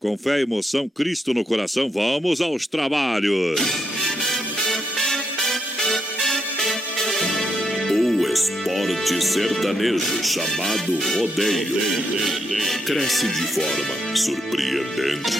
Com fé e emoção, Cristo no coração, vamos aos trabalhos. O esporte sertanejo chamado rodeio cresce de forma surpreendente.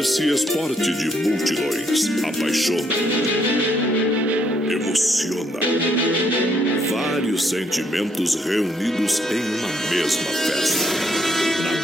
Esse esporte de multidões apaixona, emociona. Vários sentimentos reunidos em uma mesma festa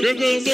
Chegando.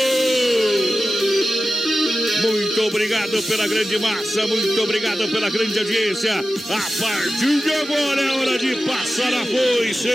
Muito obrigado pela grande massa, muito obrigado pela grande audiência. A partir de agora é hora de passar a foice.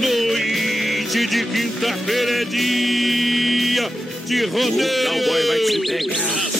Noite de quinta-feira é dia de rodeio. O cowboy vai te pegar.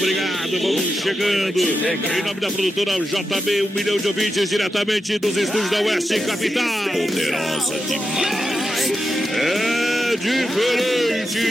Obrigado, vamos chegando. Em nome da produtora JB, um milhão de ouvintes diretamente dos estúdios da Oeste Capital. Poderosa demais. É diferente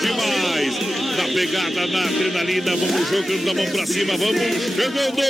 demais. Na pegada, na adrenalina, vamos jogando a mão pra cima, vamos chegando.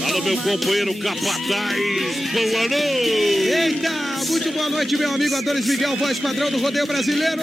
Fala, meu companheiro Capataz, boa noite. Eita! Muito boa noite, meu amigo Adonis Miguel, voz padrão do Rodeio Brasileiro.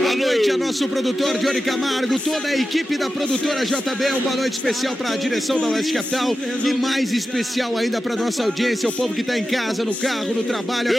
Boa noite a nosso produtor Johnny Camargo, toda a equipe da produtora JB. Uma boa noite especial para a direção da Oeste Capital e mais especial ainda para nossa audiência, o povo que está em casa, no carro, no trabalho.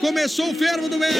Começou o fervo do mês.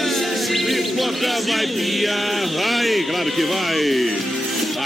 Pipoca vai piar, vai, claro que vai.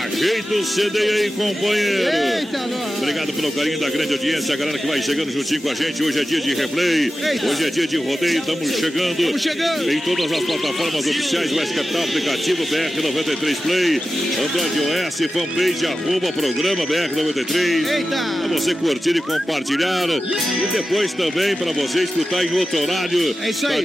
Ajeita o CD aí, companheiro. Eita. Obrigado pelo carinho da grande audiência, a galera que vai chegando juntinho com a gente. Hoje é dia de replay, Eita. hoje é dia de rodeio, estamos chegando. Chegando. Em todas as plataformas oficiais, West Capital, aplicativo BR93 Play, Android OS, fanpage, arroba programa BR93. Eita. Para você curtir e compartilhar. E depois também para você escutar em outro horário. É isso Está aí.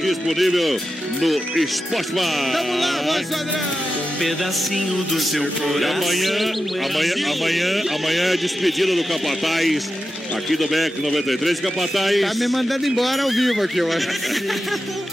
disponível no Spotify. Vamos lá, voz padrão. Pedacinho do seu E coração. amanhã, amanhã, amanhã, amanhã é despedida do Capataz, aqui do BEC 93. Capataz, Tá me mandando embora ao vivo aqui, eu acho.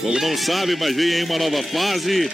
como não sabe, mas vem aí uma nova fase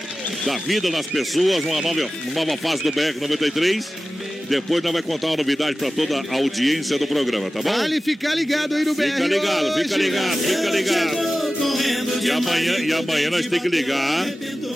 da vida das pessoas, uma nova, uma nova fase do BEC 93. Depois nós vai contar uma novidade para toda a audiência do programa, tá bom? Vale ficar ligado aí no BR. Fica ligado, fica hoje. ligado, fica ligado. E amanhã, e amanhã nós temos que ligar,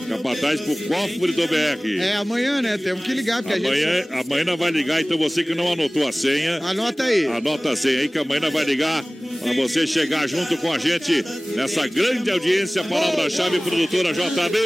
Capataz, pro cofre do BR. É amanhã, né? Temos que ligar, porque a gente. Amanhã, amanhã nós vai ligar, então você que não anotou a senha, Anota aí. Anota a senha aí que amanhã nós vai ligar para você chegar junto com a gente nessa grande audiência, palavra-chave produtora JB.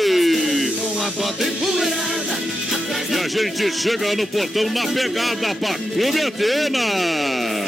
E a gente chega no portão na pegada para Clube Atena.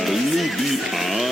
Clube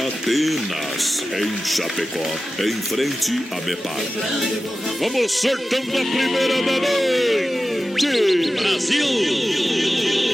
Atenas, em Chapecó, em frente a Mepar. Vamos sortando a primeira da noite. Brasil.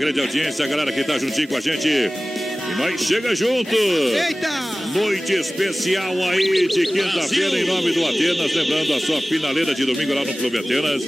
Grande audiência, a galera que tá juntinho com a gente. E nós chega junto. Eita! Noite especial aí de quinta-feira em nome do Atenas, lembrando a sua finaleira de domingo lá no Clube Atenas.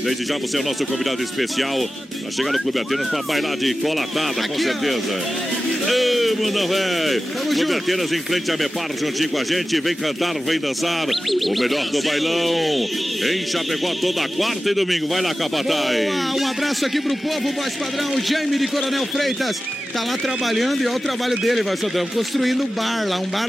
Desde já você é o nosso convidado especial para chegar no Clube Atenas para bailar de colatada, com Aqui, ó. Ei, manda velho! Atenas em frente a Mepar, juntinho com a gente. Vem cantar, vem dançar. O melhor do bailão. Em Chapecó, toda quarta e domingo. Vai lá, Capataz. Boa, um abraço aqui pro povo, voz padrão, Jaime de Coronel Freitas. Tá lá trabalhando e olha o trabalho dele, padrão, construindo um bar lá, um bar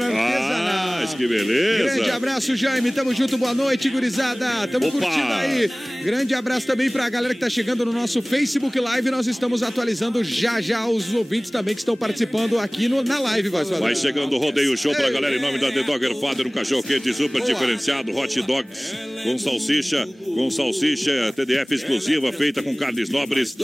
artesanal. Ah, que beleza. Grande abraço, Jaime. Tamo junto, boa noite, gurizada. Tamo Opa. curtindo aí. Grande abraço também pra galera que tá chegando no nosso Facebook Live. Nós estamos atualizando já já os ouvintes também que estão participando aqui no, na live, padrão. Vai chegando o rodeio show pra galera em nome da The Dogger Father, um cachorro quente super diferenciado, hot dogs com salsicha, com salsicha TDF exclusiva, feita com carnes nobres,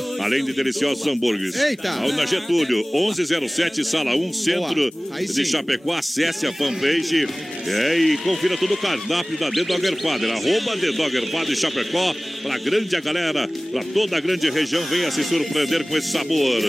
além de deliciosos hambúrgueres. Eita. Na Getúlio, 1107, sala 1, centro de. Chapecó. Acesse a fanpage é, e confira todo o cardápio da The Dogger Father, arroba The Dogger Father Chapecó, pra grande a galera, pra toda a grande região, venha se surpreender com esse sabor.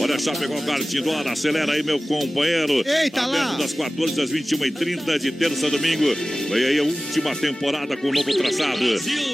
Olha, Chapecó Cartidora, acelera aí, meu companheiro. Eita Aberto lá. das 14 às 21h30 de terça a domingo. Vem aí a última temporada com o novo traçado.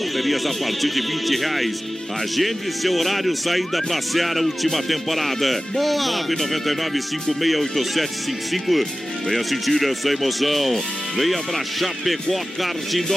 Baterias a partir de 20 reais. Agende seu horário, saída pra Seara, última temporada. Boa. 999-568755. Venha sentir essa emoção. Venha pra Chapecó Cartidor,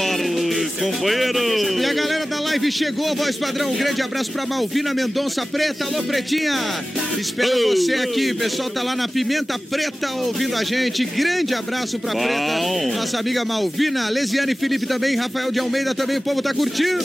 companheiro. E a galera da live chegou, voz padrão. Um grande abraço pra Malvina Mendonça Preta. Alô, Pretinha. Espero Oh, você aqui. O pessoal tá lá na Pimenta Preta ouvindo a gente. Grande abraço pra Bom. Preta. Nossa amiga Malvina. Lesiane Felipe também. Rafael de Almeida também. O povo tá curtindo.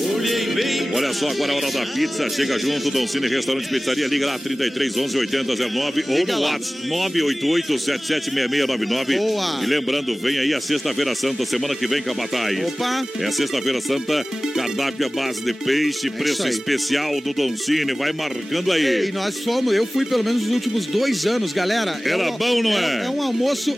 Olha só, agora é a hora da pizza. Chega junto, Dom Cine Restaurante Pizzaria. Liga lá 33 11 8009 ou Liga no. WhatsApp 988 776699. Boa. E lembrando, vem aí a Sexta-feira Santa, semana que vem, Capataz. Opa. É a Sexta-feira Santa, cardápio à base de peixe, preço É aí. especial do Don Cine. Vai marcando E aí. nós fomos, eu fui pelo menos nos últimos dois anos, galera. Era um- bom, não é? É um almoço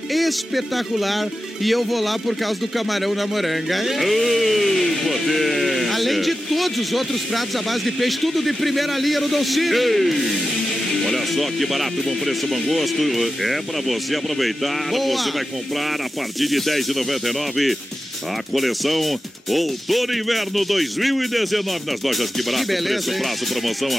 espetacular e eu vou lá por causa do camarão na moranga. É. Potência. Além de todos os outros pratos à base de peixe, tudo de primeira linha no Dolcine. Ei! Olha só que barato, bom preço, bom gosto. É para você aproveitar. Boa. Você vai comprar a partir de R$ 10,99. A coleção Outono Inverno 2019 nas lojas Que Barato. Que beleza, Preço, hein? prazo, promoção,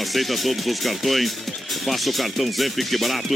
aceita todos os cartões. Faça o cartão sempre Que Barato.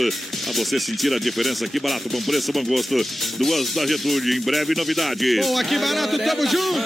Pra você sentir a diferença. Que Barato, bom preço, bom gosto. Duas da Getúlio. Em breve, novidade. Bom, aqui barato, tamo junto.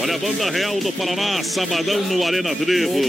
Olha a banda Real do Paraná, sabadão no Arena Trevo.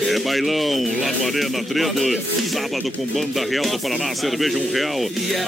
É bailão lá no Arena Trevo. Sábado com banda Real do Paraná, cerveja um real.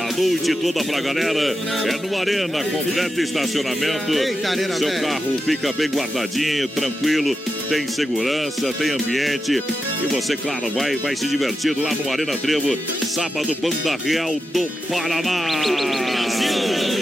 A noite toda pra galera. É no Arena, completo estacionamento. Eita, Seu velho. carro fica bem guardadinho, tranquilo. Tem segurança, tem ambiente. E você, claro, vai, vai se divertir lá no Arena Trevo. Sábado, banda Real do Paraná.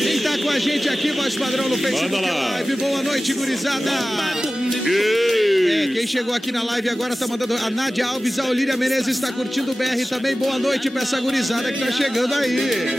Quem tá com a gente aqui, voz padrão no Facebook. Live. Boa noite, gurizada. Ei! É, quem chegou aqui na live agora tá mandando. A Nádia Alves, a Olíria Menezes está curtindo o BR também. Boa noite pra essa gurizada que tá chegando aí.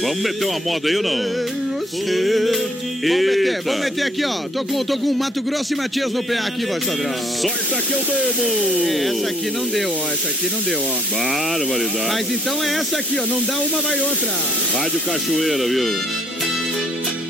Vamos meter uma moda aí ou não? Vamos meter, vamos meter aqui, ó. Tô com, tô com Mato Grosso e Matias no pé aqui, voz padrão. Sorte aqui eu domo! Essa aqui não deu, ó. Essa aqui não deu, ó. Barbaridade. Mas então é essa aqui, ó. Não dá uma, vai outra. Rádio Cachoeira, viu?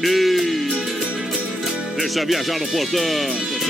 E... Deixa viajar no portão.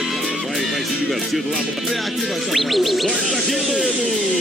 Você, claro, vai, vai se divertir lá no... Pé aqui, voz padrão. Sorte aqui domo!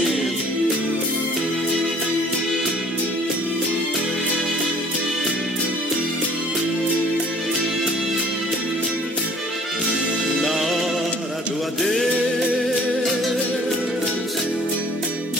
Na hora do adeus,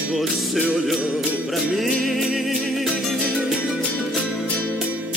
você olhou pra mim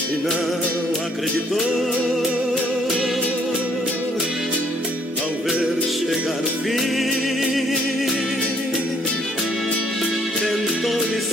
e não acreditou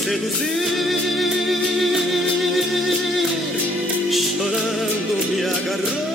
seduzir, chorando me agarrou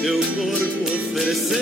teu corpo ofereceu,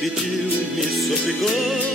pediu, me suplicou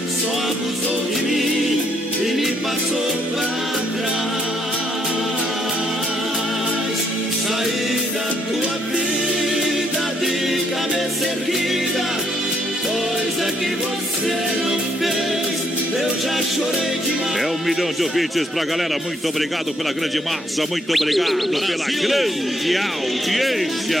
pra galera. Muito obrigado pela grande massa. Muito obrigado pela grande audiência.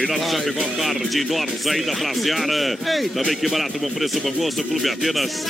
Em nosso Chapecó Card, Indoor, saída pra Seara. Também que barato, bom preço, bom gosto. Clube Atenas.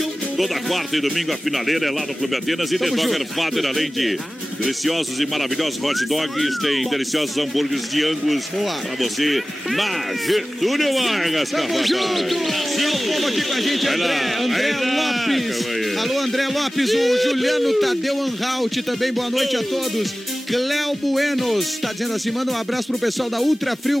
Toda quarta e domingo a finaleira é lá no Clube Atenas e The Dogger. Father, além de deliciosos e maravilhosos hot dogs, tem deliciosos hambúrgueres de Angus Boa. pra você na Getúlio Vargas, Tamo junto! E o povo aqui com a gente, André, André Lopes. Alô, André Lopes, o Juliano Tadeu Anhalt também, boa noite a todos. Cléo Buenos tá dizendo assim: manda um abraço pro pessoal da Ultra Frio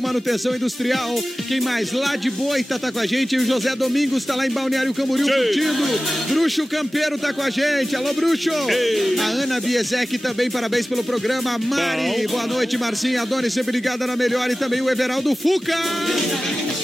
Manutenção Industrial. Quem mais? Lá de Boita tá com a gente. E o José Domingos tá lá em Balneário Camboriú Sim. curtindo. Bruxo Campeiro tá com a gente. Alô, Bruxo! A Ana Biesek também, parabéns pelo programa. Mari, Bom. boa noite, Marcinha. Adone sempre ligada na melhor. E também o Everaldo Fuca.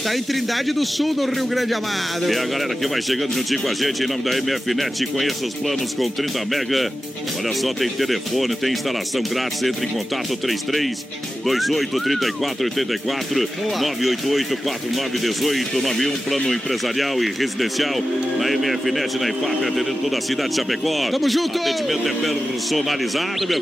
Tá em Trindade do Sul, no Rio Grande Amado. E a galera que vai chegando juntinho com a gente em nome da MFNet, conheça os planos com 30 mega. Olha só, tem telefone, tem instalação grátis. Entre em contato 33 28 34 84 Boa. 988 49 18 91 Plano empresarial e residencial na MFNet, na IFAP, atendendo toda a cidade de Chapecó. Tamo junto! Atendimento é personalizado, meu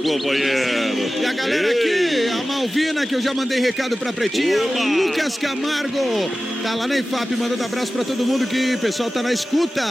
companheiro. E a galera aqui, a Malvina, que eu já mandei recado pra Pretinha, o Lucas Camargo, tá lá na IFAP, mandando abraço pra todo mundo que o pessoal tá na escuta.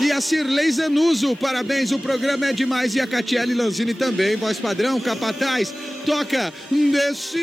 E a Cirlei Zanuso, parabéns, o programa é demais. E a Catiele Lanzini também, voz padrão, capataz, toca desse...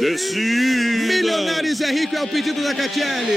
Descida! Milionários é rico, é o pedido da Catiele.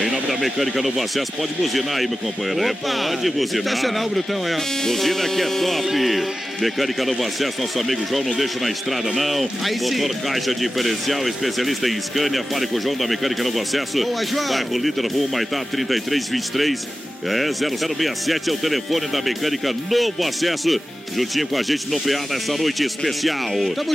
Em nome da Mecânica Novo Acesso, pode buzinar aí, meu companheiro. É, pode buzinar. Sensacional, Brutão, é. Buzina que é top. Mecânica Novo Acesso, nosso amigo João não deixa na estrada, não. Aí sim. Motor caixa diferencial, especialista em Scania. Fale com o João da Mecânica Novo Acesso. Boa, João. Bairro Líder, Rua Maitá, 3323. É, 0067 é o telefone da Mecânica Novo Acesso. Juntinho com a gente no PA nessa noite especial. Tamo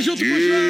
junto com o João.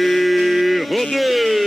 E rodeio!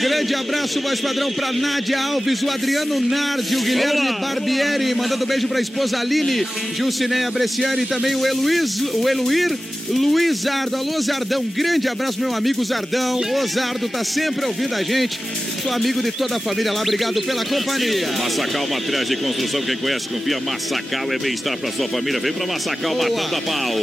Grande abraço, voz padrão, pra Nádia Alves, o Adriano Nardi, o Guilherme Vamos lá. Barbieri, mandando beijo pra esposa Aline, Gilcineia Bresciani e também o Eluiz, o Eluir Luiz Zardo. Alô, Zardão, um grande abraço, meu amigo Zardão. O Zardo tá sempre ouvindo a gente. Sou amigo de toda a família lá, obrigado pela companhia. Massacal Materiais de Construção, quem conhece, confia. Massacal é bem-estar para sua família. Vem para Massacal, Boa. matando a pau.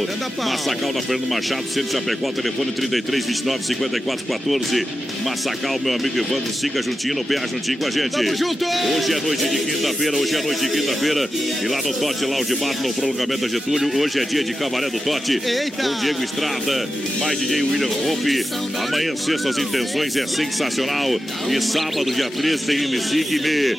Matando a pau. Massacal na Fernando Machado, Centro de Chapecó, telefone 33 29 54 14. Massacal, meu amigo Evandro, siga juntinho no PA, juntinho com a gente. Tamo junto! Hoje é noite de quinta-feira, hoje é noite de quinta-feira. E lá no Tote Lounge Bar, no prolongamento da Getúlio, hoje é dia de Cabaré do Tote. Eita! Diego Estrada, mais DJ William Hope. Amanhã, sexta, as intenções é sensacional. E sábado, dia 13, tem MC Guimê.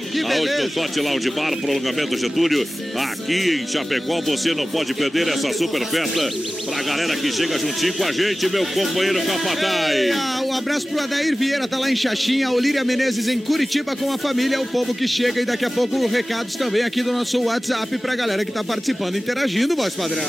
No Tote Lounge Bar, prolongamento Getúlio. Aqui em Chapecó, você não pode perder essa super festa. Pra galera que chega juntinho com a gente, meu companheiro Capataz. Ah, Um abraço pro Adair Vieira, tá lá em Xaxim, a Olíria Menezes em Curitiba com a família, o povo que chega e daqui a pouco recados também aqui do nosso WhatsApp pra galera que tá participando, interagindo, voz padrão.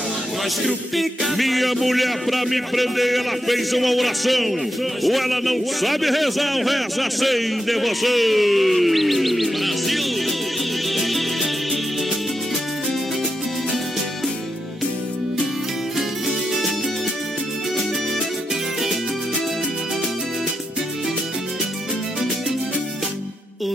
Minha mulher, pra me prender, ela fez uma oração. Ou ela não sabe rezar, ou reza sem devoção.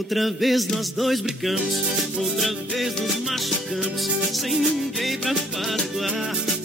Outra vez nós dois brigamos, outra vez nos machucamos, sem ninguém pra apaziguar.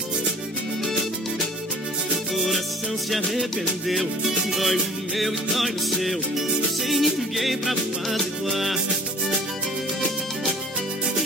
Coração se arrependeu, dói no meu e dói no seu, sem ninguém pra apaziguar.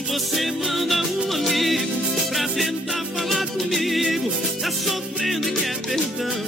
Você manda um amigo pra tentar falar comigo, tá sofrendo e quer perdão.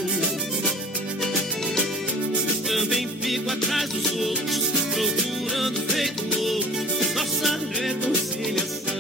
Também fico atrás dos outros, procurando feito louco nossa reconciliação.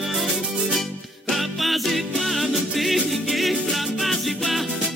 Apaziguar, não tem ninguém pra apaziguar.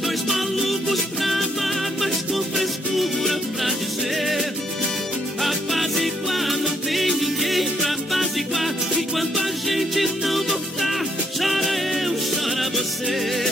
Você.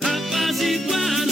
Apaziguar,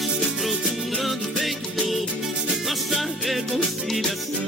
reconciliação.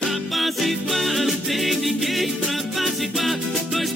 Apaziguar, não tem ninguém pra apaziguar. Dois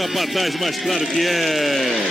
capataz? Mas claro que é.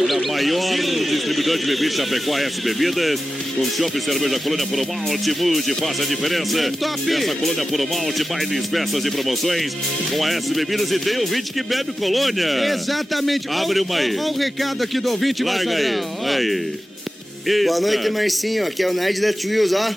Olha, maior distribuidor de bebidas Chapecó S Bebidas. Com chopp, cerveja, colônia por malte, mude, faça a diferença. É top. Peça colônia por malte, bailes, festas e promoções com a S Bebidas. E tem ouvinte que bebe colônia. Exatamente. Abre uma aí. ó o recado aqui do ouvinte, vai Larga aí. Ó. aí. Boa noite, Marcinho. Aqui é o Nard da Trills, ó.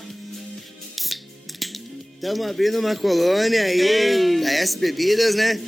Estamos abrindo uma colônia aí, da S Bebidas, né?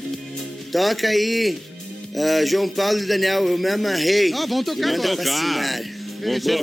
Toca aí, ah, João Paulo e Daniel, eu me amarrei. Ó, vamos tocar agora. pra tocar.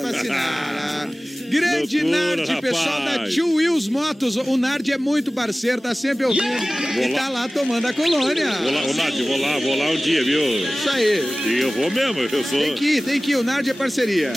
assinar. Grande Loucura, Nard, pessoal da rapaz. Tio Wills Motos. O Nard é muito parceiro, tá sempre ouvindo. Vou E tá lá tomando a colônia. Vou lá, ô vou lá, vou lá um dia, viu? Isso aí. E eu vou mesmo, eu Tem sou. que ir, tem que ir. O Nard é parceria.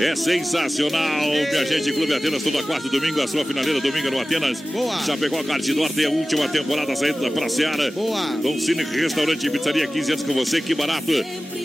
É sensacional. Minha gente, Clube Atenas, toda quarta e domingo, a sua finaleira domingo no Atenas. Boa. Chapecó Cardidor tem a última temporada saindo pra Seara. Boa. Dom Cine Restaurante e Pizzaria, 15 anos com você, que barato.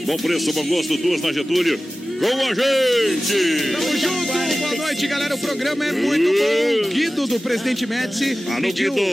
Bom preço, bom gosto, duas na Getúlio. Com a gente! Tamo junto. Boa noite, galera. O programa é muito bom. Guido do Presidente Médici. Alô, pediu, Guido.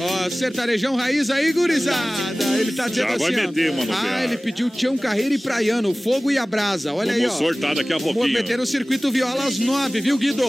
Ó, sertarejão raiz aí, gurizada. Ele tá dizendo Já vai assim, ó, meter, mano, Ah, ele pediu Tião Carreira e Praiano, Fogo e a Brasa. Olha aí, Vamos ó. sortar daqui a pouquinho. meter o circuito viola às nove, viu, Guido?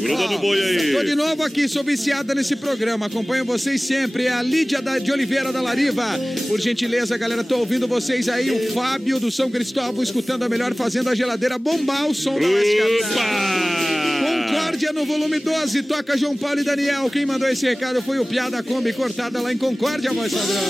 Gruda no boi aí. Tô de novo aqui, sou viciada nesse programa. Acompanho vocês sempre. É a Lídia da- de Oliveira da Lariva. Por gentileza, galera, tô ouvindo vocês aí. O Fábio do São Cristóvão escutando a melhor fazendo a geladeira bombar o som da Oeste Capital. Opa! Concórdia no volume 12, toca João Paulo e Daniel. Quem mandou esse recado foi o Piada Kombi, cortada lá em Concórdia, voz padrão.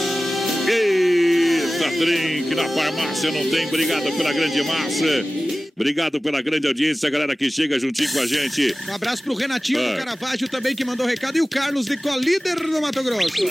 Eita, drink na farmácia não tem. Obrigado pela grande massa. Obrigado pela grande audiência, galera que chega juntinho com a gente. Um abraço pro Renatinho Ah. do Caravaggio também, que mandou recado. E o Carlos de Colíder do Mato Grosso.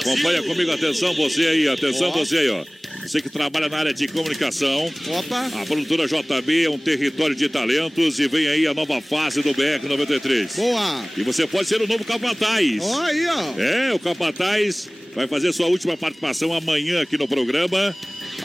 Acompanha comigo, atenção você aí, atenção você aí, ó. Você que trabalha na área de comunicação, Opa. a produtora JB é um território de talentos e vem aí a nova fase do BR 93. Boa. E você pode ser o novo capataz. Ó aí, ó. É, o capataz vai fazer sua última participação amanhã aqui no programa.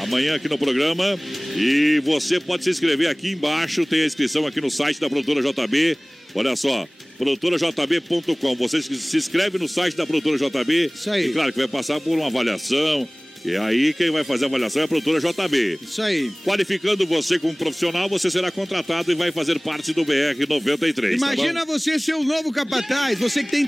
Amanhã aqui no programa. E você pode se inscrever aqui embaixo. Tem a inscrição aqui no site da produtora JB. Olha só. produtorajb.com. Você se inscreve no site da produtora JB. Isso aí. E claro que vai passar por uma avaliação. E aí quem vai fazer a avaliação é a produtora JB. Isso aí. Qualificando você como profissional, você será contratado e vai fazer parte do BR 93. tá bom? Imagina você ser o novo capataz, você que tem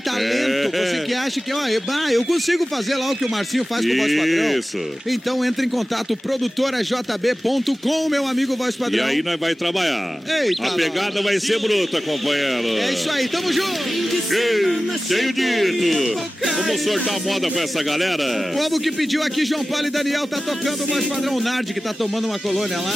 talento, É. você que acha que, ó, eu, bah, eu consigo fazer lá o que o Marcinho faz com o voz padrão. Isso. Então entre em contato, produtorajb.com, meu amigo voz E padrão. aí nós vai trabalhar. Eita a pegada lá. vai ser bruta, companheiro. É isso aí, tamo junto. Ei, tenho dito. Vamos sortar moda pra essa galera. O povo que pediu aqui, João Paulo e Daniel, tá tocando o voz padrão Nard, que tá tomando uma colônia lá.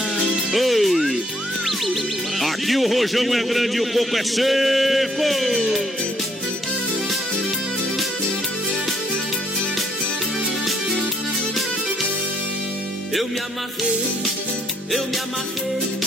Aqui o rojão é grande e o coco é seco. Eu me amarrei, eu me amarrei,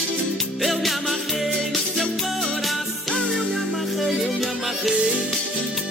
eu me amarrei no seu coração. Eu me amarrei, eu me amarrei,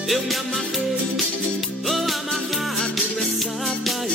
eu me amarrei. Nessa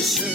paixão.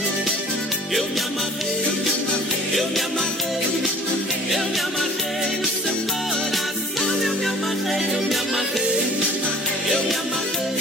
Eu me amarrei, eu me amarrei, eu me amarrei, eu me amarrei no seu coração. Eu me amarrei, eu me amarrei, eu me amarrei.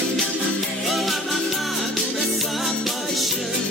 Tô amarrado nessa paixão.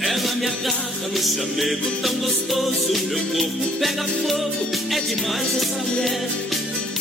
Ela me agarra no chamego tão gostoso. Meu corpo pega fogo, é demais essa mulher.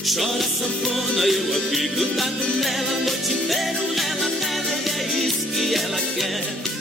Chora sanfona, eu aqui grudado nela, a noite inteira, ela, ela, yeah, quer.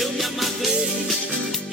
Eu me amarrei,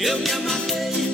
eu me amarrei,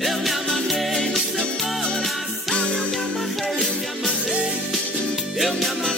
eu me amarrei no seu coração. Eu me amarrei, eu me amarrei, eu me amarrei.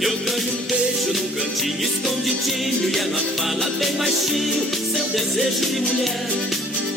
Eu ganho um beijo num cantinho escondidinho e ela fala bem baixinho seu desejo de mulher.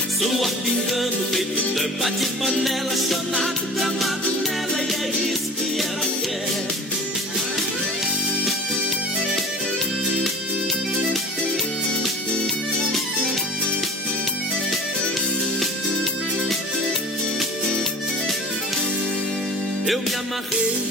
Suor pingando, feito tampa de panela, chonado, gramado nela e é isso que ela quer. Eu me amarrei,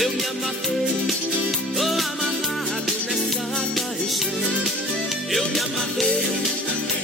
eu me amarrei. Tô amarrado nessa paixão. Eu me amarrei,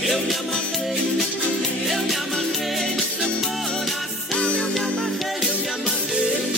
eu me amarrei, eu me amarrei no seu coração. Eu me amarrei, eu me amarrei,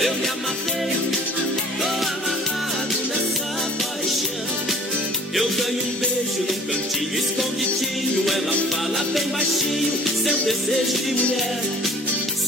eu me amarrei. Tô amarrado nessa paixão. Eu ganho um beijo num cantinho escondidinho. Ela fala bem baixinho, seu desejo de mulher.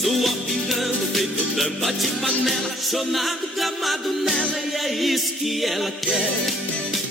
Suor pingando, feito tampa de panela. Chonado, gramado nela, e é isso que ela quer.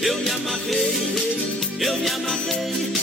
Eu me amarrei, eu me amarrei,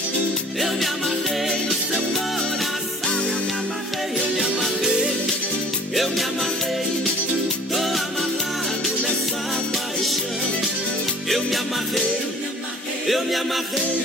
eu me amarrei no seu coração. Eu me amarrei, eu me amarrei, eu me amarrei. Tô amarrado nessa paixão. Eu me amarrei. Eu me amarrei,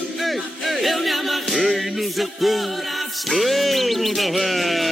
eu me amarrei Ei, no seu coração. Velho.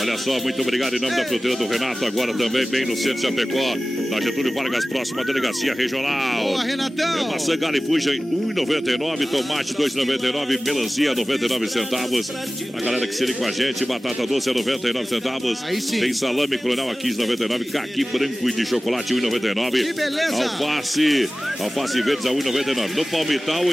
Olha só, muito obrigado em nome da fruteira do Renato. Agora também bem no centro de Chapecó, na Getúlio Vargas, próxima delegacia regional. Boa, É Renatão. maçã galha e fuja em 1,99, tomate 2,99, melancia 99 centavos. A galera que se liga com a gente, batata doce a 99 centavos. Aí sim. Tem salame coronel a 15,99, caqui branco e de chocolate 1,99. Que beleza. Alface, alface verdes a 1,99. No Palmital,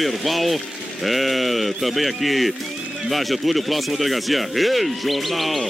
Erval, é, também aqui na Getúlio, próxima delegacia regional.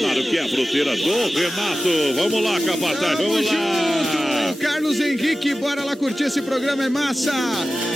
Claro que é a fruteira do Renato. Vamos lá, Capataz, Tamo vamos junto! lá. Carlos Henrique, bora lá curtir esse programa, é massa!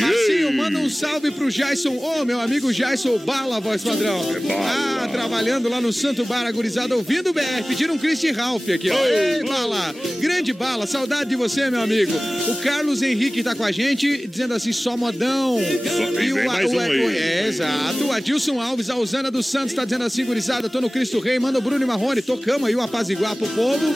Marcinho, manda um salve pro Jason, ô meu amigo Jason Bala, voz padrão. bala. Ah, trabalhando lá no Santo Bar, agurizada, ouvindo o BR, pediram um Christian Ralph aqui, ó. Ei, Bala! Grande Bala, saudade de você, meu amigo. O Carlos Henrique tá com a gente, dizendo assim, só modão. Só- e o, o- aí. é, exato. O Adilson Alves, a Usana dos Santos, tá dizendo assim, gurizada, tô no Cristo Rei, manda o Bruno Marrone, tocamos aí o apaziguar pro povo.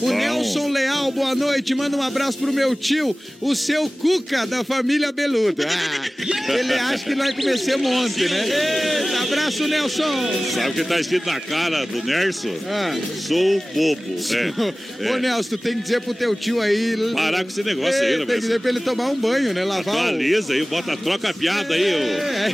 O Nelson Leal, boa noite, manda um abraço pro meu tio, o seu Cuca, da família Beluda. Ah, ele acha que nós comecemos ontem, né? Eita, abraço, Nelson. Sabe o que tá escrito na cara do Nerso? Ah. Sou bobo. É, Ô, é. Nelson, tu tem que dizer pro teu tio aí... Parar com esse negócio É, aí, né, Tem que dizer pra ele tomar um banho, né? Lavar o... Atualiza aí, bota, troca a piada aí, É,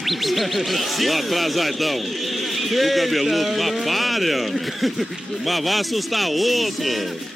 ô, ô O cabeludo, não. para. Mas vai assustar outro.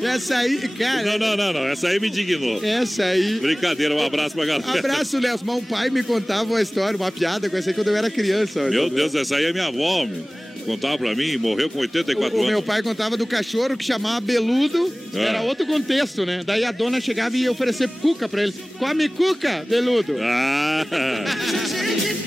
essa aí, cara... Não, não, não, não. Essa aí me indignou. Essa aí... Brincadeira, um abraço pra galera. Abraço, Nelson. Mas um pai me contava uma história, uma piada com essa aí quando eu era criança. Meu Deus, essa aí é minha avó, homem. Contava pra mim, morreu com 84 O, o meu anos. pai contava do cachorro que chamava Beludo, Ah. era outro contexto, né? Daí a dona chegava e ia oferecer cuca pra ele. Come cuca, Beludo. Ah.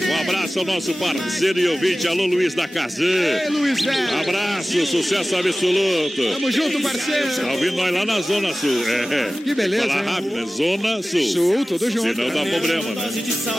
Um abraço ao nosso parceiro e ouvinte, alô Luiz da. Ei, Luiz Velho. Abraço, sucesso absoluto. Tamo junto, parceiro. Tá ouvindo nós lá na Zona Sul. É. Que beleza, Fala hein? rápido, né? Zona Sul. Sul, tudo junto. Senão dá problema, né?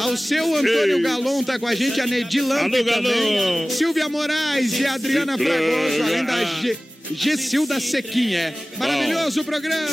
Ao seu Antônio Ei. Galon tá com a gente, a Nedi Lampe Alô, Galon. Silvia Moraes e a Adriana Se Fragoso, além da G... Gessilda Sequinha. Maravilhoso o programa.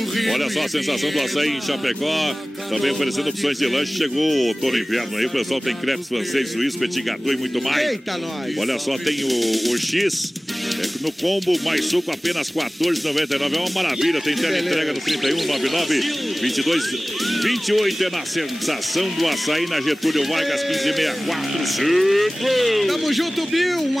Olha só a sensação do açaí em Chapecó. Também oferecendo opções de lanche. Chegou o outono inverno aí. O pessoal tem crepes francês, suíço, petit gâteau e muito mais. Eita, nós. Olha só, tem o, o X é, no combo, mais suco, apenas R$ 14,99. É uma maravilha. Tem tela entrega no 3199 22 28 é na sensação do açaí na Getúlio Vargas 1564. Cinco. Tamo junto, Bill. Um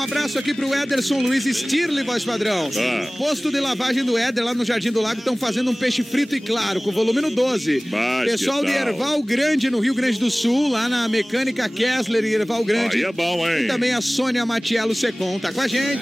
abraço aqui pro Ederson Luiz Stirle, voz padrão. Ah. Posto de lavagem do Éder, lá no Jardim do Lago, estão fazendo um peixe frito e claro, com volume no 12. Mas Pessoal de? Erval Grande, no Rio Grande do Sul, lá na Mecânica Kessler e Erval Grande. Aí é bom, hein? E também a Sônia Matiello Secom, tá com a gente.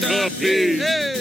Top!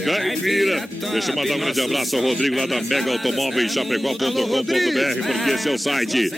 Caipira! Deixa eu mandar um grande abraço ao Rodrigo lá da Mega Automóveis Chapecó.com.br, porque esse é o site.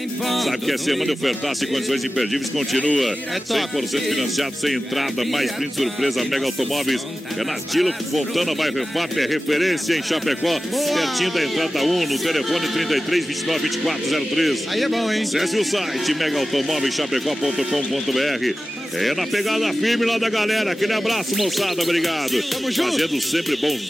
Sabe que a semana de ofertaço e condições imperdíveis continua. 100% financiado, sem entrada, mais brinde surpresa. Mega Automóveis é na Dilo, voltando a bairro FAP, é referência em Chapecó, pertinho da entrada 1, no telefone 33 29 24 03. Aí é bom, hein? Acesse o site megaautomóveischapecó.com.br. É na pegada firme lá da galera. Aquele abraço, moçada. Obrigado. Tamo junto. Fazendo sempre bons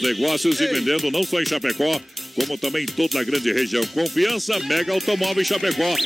negócios e vendendo não só em Chapecó, como também toda a grande região. Confiança, Mega Automóveis Chapecó.com.br.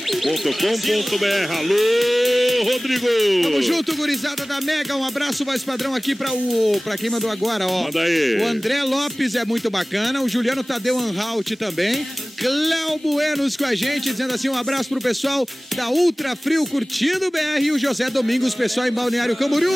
Alô, Rodrigo. Tamo junto, gurizada da Mega. Um abraço, voz padrão, aqui pra, o, pra quem mandou agora, ó. Manda aí. O André Lopes é muito bacana. O Juliano Tadeu Anhalt também. Cléo Buenos com a gente, dizendo assim: um abraço pro pessoal da Ultra Frio curtindo o BR. E o José Domingos, pessoal em Balneário Camboriú.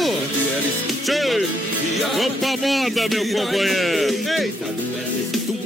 Vamos pra moda, meu companheiro. Eita,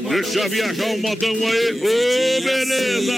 Deixa viajar um modão aí. Ô, beleza.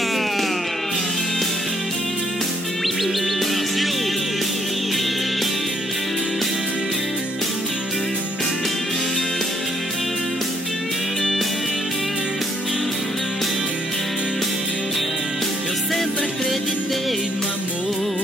Eu sempre acreditei no amor.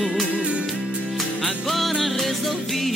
Agora resolvi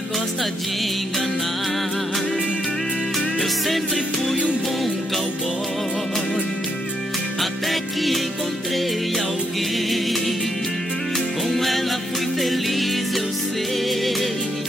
Gosta de enganar. Eu sempre fui um bom cowboy. Até que encontrei alguém. Com ela fui feliz, eu sei.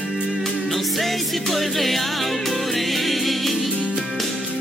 Não sei se foi real, porém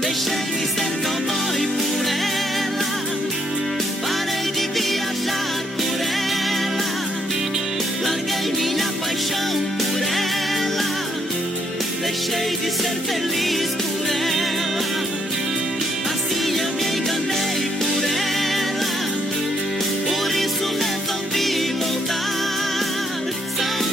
Deixei de ser cowboy por ela Parei de viajar por ela Larguei minha paixão Deixei de ser feliz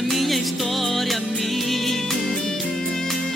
Minha história, amigo.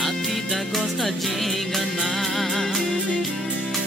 A vida gosta de enganar.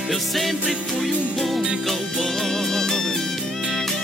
Eu sempre fui um bom cowboy.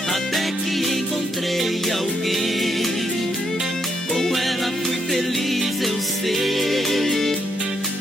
Até que encontrei alguém. Com ela fui feliz, eu sei.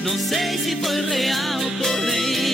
Não sei se foi real, porém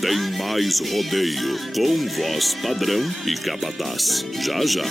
tem mais rodeio com voz padrão e capataz. Já já.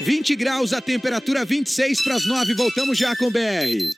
20 graus a temperatura, 26 para as 9. Voltamos já com BR.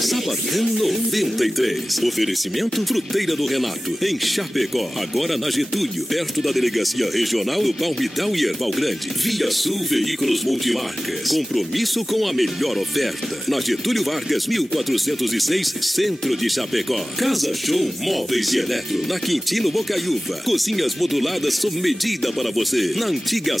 Sabadão 93. Oferecimento Fruteira do Renato, em Chapecó. Agora na Getúlio, perto da Delegacia Regional do Palmital e Erval Grande. Via Sul Veículos Multimarcas. Compromisso com a melhor oferta. Na Getúlio Vargas, 1406, Centro de Chapecó. Casa Show Móveis e Eletro. Na Quintino Bocaiúva. Cozinhas moduladas sob medida para você. Na antiga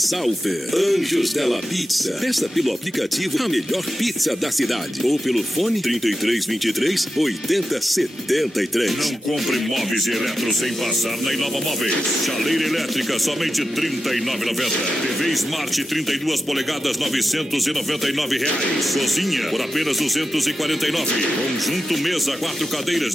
Salfer. Anjos Della Pizza. Peça pelo aplicativo a melhor pizza da cidade. Ou pelo fone 33 23 80 73. Não compre móveis e eletro sem passar na Inova Móveis. Chaleira elétrica, somente R$ 39,90. TV Smart 32 polegadas, 999 reais. Cozinha, por apenas 249. Conjunto mesa, quatro cadeiras,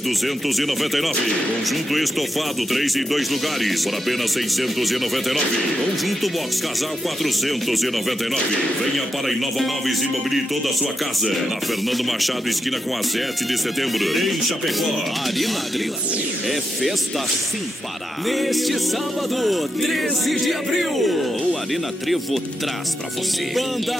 299. Conjunto estofado, três e dois lugares, por apenas 699. Conjunto box casal, 499. Venha para a Inova Móveis e mobilie toda a sua casa. Na Fernando Machado, esquina com a 7 de setembro, em Chapecó. Arena Trevo é festa sem parar. Neste sábado, 13 de abril, o Arena Trevo traz pra você Banda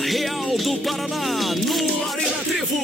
Real do Paraná no Arena Trevo.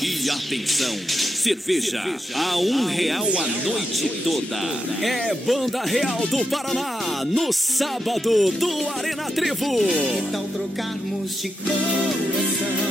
E atenção, cerveja a um real a noite toda. É Banda Real do Paraná no sábado do Arena Trevo. Então trocarmos de coração.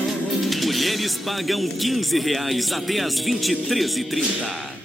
Mulheres pagam 15 reais até as 23h30.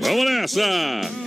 Vamos nessa!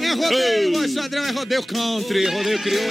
É rodeio, voz padrão, é rodeio country, rodeio crioulo.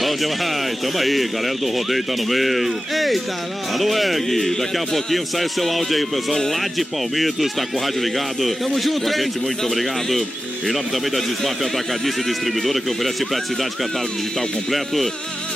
Bom demais, tamo aí, galera do rodeio tá no meio. Eita, Tá no egg. Daqui a pouquinho sai seu áudio aí, pessoal, lá de Palmitos, tá com o rádio ligado. Tamo junto, Com a hein? gente, muito obrigado. Em nome também da Desmaf Atacadista e Distribuidora, que oferece praticidade, catálogo digital completo.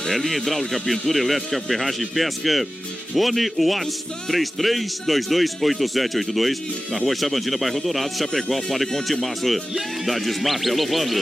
É linha hidráulica, pintura elétrica, ferragem e pesca. Fone Whats 33228782 na rua Chavantina, bairro Dourado, Chapecó. Fale com o Timaço da Desmaf. Alô, Vandro.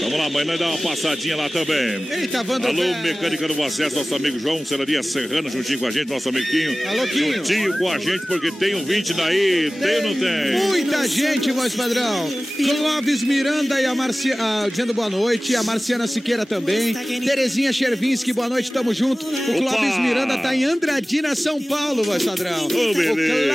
Vamos lá, amanhã nós dá uma passadinha lá também. Eita, Vandro. Alô, mecânica do acesso, nosso amigo João Celaria Serrano, juntinho com a gente, nosso amiguinho. Alô, Quinho. Juntinho com a gente, porque tem um 20 daí, tem ou não tem? Muita gente, voz padrão. Clóvis Miranda e a Marcia... ah, dizendo boa noite. A Marciana Siqueira também. Terezinha Chervinski, boa noite, tamo junto. O Clóvis Miranda tá em Andradina, São Paulo, voz padrão. o beleza.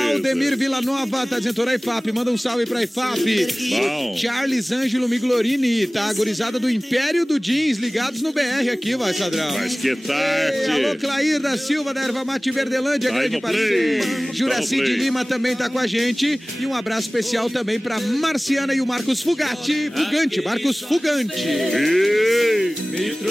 Claudemir Villanova tá dizendo ora IFAP, manda um salve pra IFAP. Bom. O Charles Ângelo Miglorini, tá? A gurizada do Império do Jeans, ligados no BR aqui, voz padrão. Mas que Ei, tarde. alô, Clair da Silva, da Erva Mate Verdelândia, Tá grande parceiro. Juraci Tá no de. Lima também tá com a gente. E um abraço especial também pra Marciana e o Marcos Fugatti. Fugante, Marcos Fugante. Ei.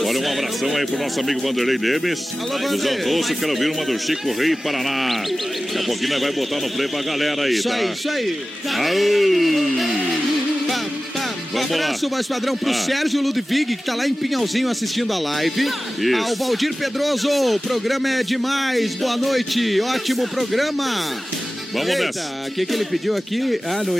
Olha, um abração aí pro nosso amigo Vanderlei Lemes. Alô, Dos Vander. Altoço, quero ouvir uma do Chico Rei Paraná. Daqui a pouquinho nós vai botar no play pra galera aí, Isso tá? aí, isso aí. Aô. Pá, pá. Um abraço, mais padrão, pro Ah. Sérgio Ludwig, que tá lá em Pinhalzinho assistindo a live. Isso. Ao Valdir Pedroso, o programa é demais. Boa noite, ótimo programa. Vamos Eita, nessa. o que, que ele pediu aqui? Ah, não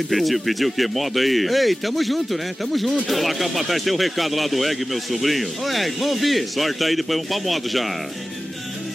entrou. Pediu, pediu o que? Moda aí. Ei, tamo junto, né? Tamo junto. Vamos lá, capataz, tem o recado lá do Egg, meu sobrinho. Ué, vamos ouvir. Sorte aí, depois vamos pra moda já.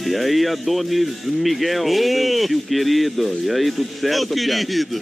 E aí, Adonis Miguel, Ô! meu tio querido. E aí, tudo certo, Pia? querido.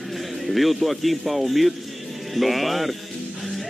Viu? Tô aqui em Palmitos, no Bom. bar,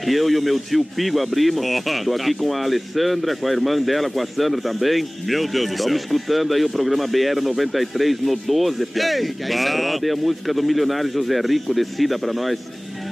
que eu e o meu tio Pigo abrimos. Ó, Tô aqui tá. com a Alessandra, com a irmã dela, com a Sandra também. Meu Deus do Estamos céu. escutando aí o programa BR-93 no 12, Pia. Ei, que aí tá- Rodem a música do milionário José Rico, decida pra nós.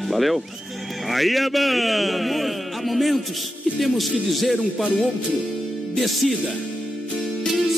Valeu? Aí é bom. Há momentos que temos que dizer um para o outro: decida.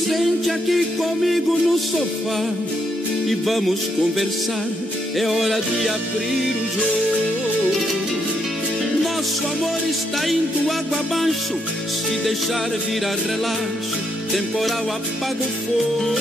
Sente aqui comigo no sofá e vamos conversar. É hora de abrir o jogo. Nosso amor está indo água abaixo. Se deixar virar relaxo, temporal apaga o fogo.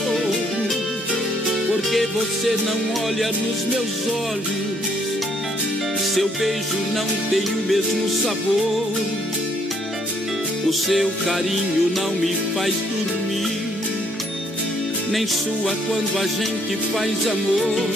Por Porque você não olha nos meus olhos. Seu beijo não tem o mesmo sabor. O seu carinho não me faz dormir. Nem sua quando a gente faz amor.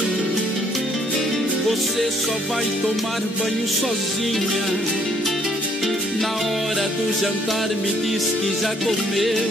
Você só vai tomar banho sozinha. Na hora do jantar me diz que já comeu.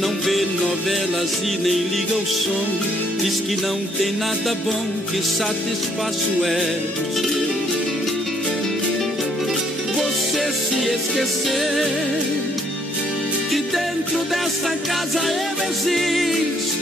Não vê novelas e nem liga o som. Diz que não tem nada bom que satisfaça o ego seu. Você se esquecer que dentro dessa casa eu existo.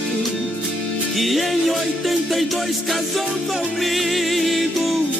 Que em 82 casou comigo.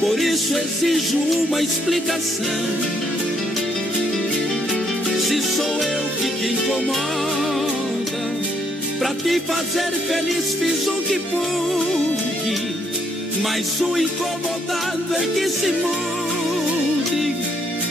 Por isso exijo uma explicação. Se sou eu que te incomoda, pra te fazer feliz fiz o que pude. Mas o incomodado é que se mude.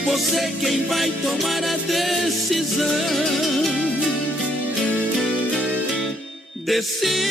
Você quem vai tomar a decisão. Decida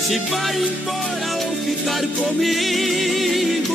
se vai embora ou ficar comigo.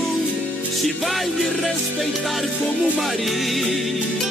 Se vai me respeitar como marido.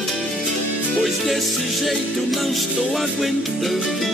Pois desse jeito não estou aguentando.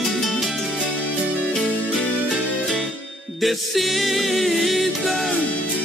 Decida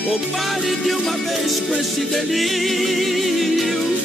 ou pare de uma vez com esse delírio.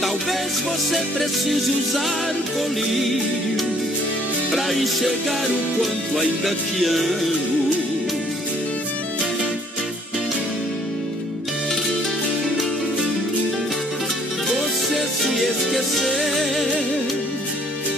Talvez você precise usar colírio pra enxergar o quanto ainda te amo. Você se esquecer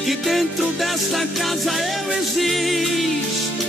que dentro dessa casa eu existo,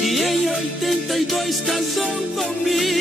que em 82 casou comigo,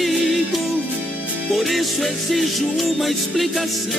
por isso exijo uma explicação.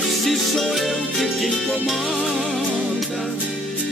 Se sou eu que te incomoda,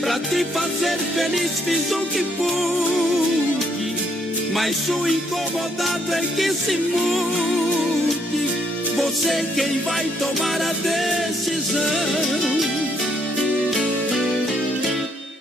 pra te fazer feliz fiz o que pude, mas o incomodado é que se mude. Você quem vai tomar a decisão.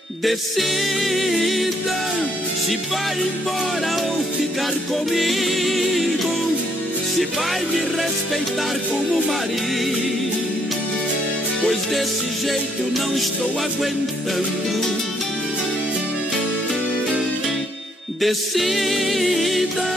Decida se vai embora ou ficar comigo. Se vai me respeitar como marido. Pois desse jeito não estou aguentando. Decida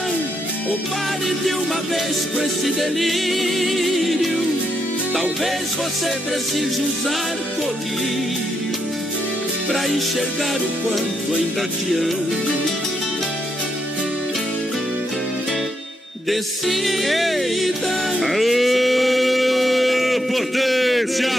ou pare de uma vez com esse delírio. Talvez você precise usar colírio para enxergar o quanto ainda te amo. Decida. Aô, potência!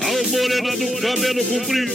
Ao morena do cabelo comprido,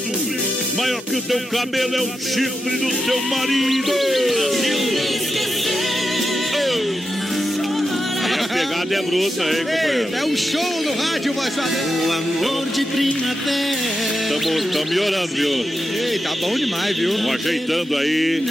maior que o teu cabelo é o chifre do teu marido. Aí é bruta, hein, companheiro? É o show do rádio, vai saber. O amor de primavera. Estamos melhorando, viu? Ei, tá bom demais, viu? Estamos ajeitando aí.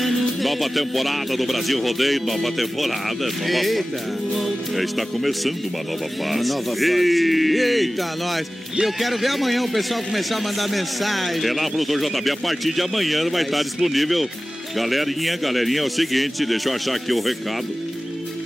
Nova temporada do Brasil Rodeio, nova temporada. Nova Eita. fa- Está começando uma nova fase. Uma nova fase. Ei. Eita, nós. E eu quero ver amanhã o pessoal começar a mandar mensagem. É lá, produtor JB, a partir de amanhã vai estar disponível. Galerinha, galerinha, é o seguinte, deixa eu achar aqui o recado.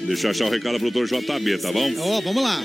Deixa eu achar o recado do produtor JB, tá bom? Ó, vamos lá.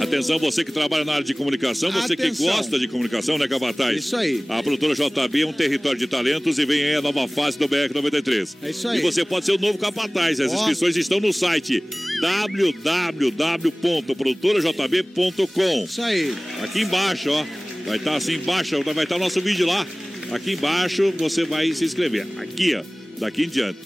Atenção, você que trabalha na área de comunicação, você Atenção. que gosta de comunicação, né, Capataz? Isso aí. A produtora JB é um território de talentos e vem aí a nova fase do BR-93. É isso aí. E você pode ser o novo Capataz. As Ó. inscrições estão no site www.produtorajb.com. Isso aí. Aqui embaixo, ó. Vai estar assim embaixo, vai estar o nosso vídeo lá. Aqui embaixo você vai se inscrever. Aqui, ó. Daqui em diante.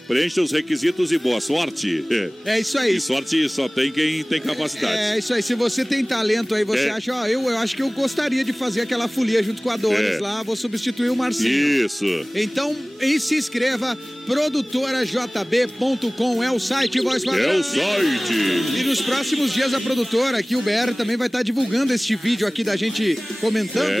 Preencha os requisitos e boa sorte. É isso aí. E sorte só tem quem tem capacidade. É isso aí. Se você tem talento aí, você É. acha, ó, eu, eu acho que eu gostaria de fazer aquela folia junto com a Doris É. lá, vou substituir o Marcinho. Isso. Então, e se inscreva, produtorajb.com é o site, voz padrão. É o site. E nos próximos dias a produtora aqui, o BR, também vai estar divulgando este vídeo aqui da gente comentando É.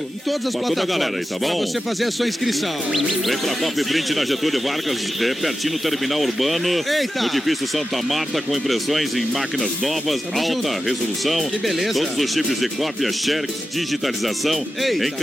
em todas as Pra toda a plataformas. galera aí, tá bom? Pra você fazer a sua inscrição. Vem pra Cop Print na Getúlio Vargas, é, pertinho do terminal Terminal Urbano. Eita. No edifício Santa Marta, com impressões em máquinas novas, Tamo alta junto. resolução. Que beleza. Todos os tipos de cópia, xerox, digitalização, Eita.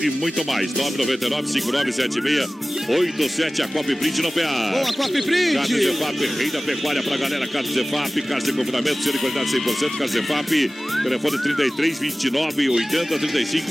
e muito mais. 999-5976-87, a Copy Print no PA. Boa, Copy Print. Carne Zefap, rei da pecuária pra galera. Carne Zefap, carne de confinamento, selo de qualidade 100%. Carne Zefap, telefone 33 29 80 35.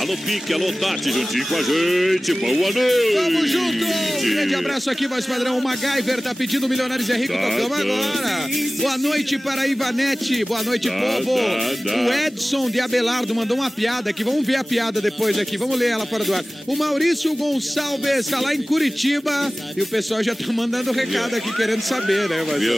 Alô Pique, alô Tati, juntinho com a gente. Boa noite. Tamo junto! Um grande abraço aqui, voz padrão. O MacGyver tá pedindo Milionários é Rico. Tá, Tocamos tá. agora. Boa noite para a Ivanete. Boa noite, Tá, povo. tá. O Edson de Abelardo mandou uma piada aqui. Vamos ver a piada depois aqui. Vamos ler ela fora do ar. O Maurício Gonçalves está lá em Curitiba e o pessoal já tá mandando recado aqui querendo saber, né? Mas... Viu?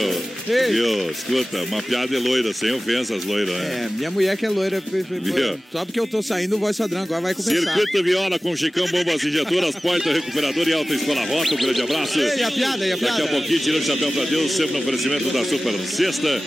Ei. Viu? Escuta, uma piada é loira, sem ofensas, loira, né? Minha mulher que é loira. Viu? Só porque eu tô saindo, o voz padrão agora vai começar. Circuito Viola com Chicão, bombas injetoras, porta recuperador e alta escola rota. Um grande abraço. Ei, a piada, e a Daqui piada? a pouquinho, tirando o chapéu pra Deus, sempre no oferecimento da Super Sexta.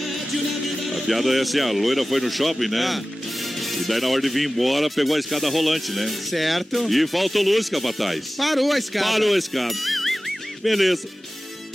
A piada é assim: a loira foi no shopping, né? Ah. E daí, na hora de vir embora, pegou a escada rolante, né? Certo. E faltou luz, capataz. Parou a escada. Parou a escada. Beleza.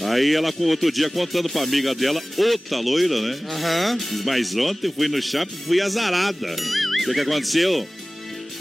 Aí ela, com outro dia, contando pra amiga dela, outra loira, né? Aham. Diz, Mas ontem fui no shopping fui azarada. O que, que aconteceu?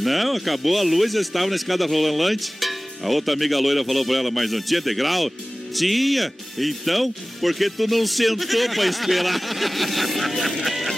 Não, acabou a luz, eu estava na escada rolante. A outra amiga loira falou pra ela, mas não tinha degrau? Tinha. Então, por que tu não sentou pra esperar?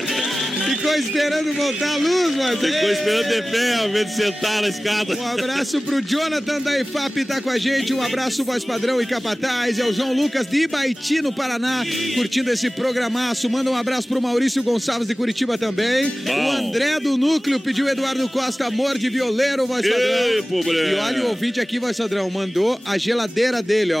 Ficou esperando voltar a luz, mas. Ficou esperando de pé, ao invés de sentar na escada. Um abraço pro Jonathan da IFAP, tá com a gente. Um abraço, voz padrão e capataz. É o João Lucas de Ibaiti, no Paraná, curtindo esse programaço. Manda um abraço pro Maurício Gonçalves de Curitiba também. Bom. O André do Núcleo pediu Eduardo Costa, amor de violeiro, voz Ei, padrão. pobre. E olha o ouvinte aqui, voz padrão, mandou a geladeira dele, ó.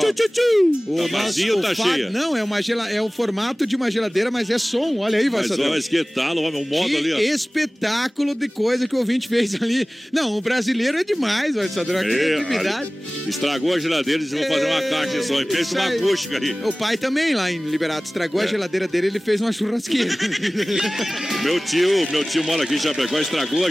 O Tá vazia ou tá o fa- cheia? Não, é, uma gela... é o formato de uma geladeira, mas é som. Olha aí, voz Mas padrão. olha, que tal, homem, o modo Que ali, ó. espetáculo de coisa que o ouvinte fez ali. Não, o brasileiro é demais, vai Sadrão. A É, estragou a geladeira e disse, vou fazer uma caixa de. E fez uma acústica aí. O pai também lá em Liberato estragou a É. geladeira dele, ele fez uma churrasqueira. Meu tio, meu tio mora aqui em Chapecó, estragou a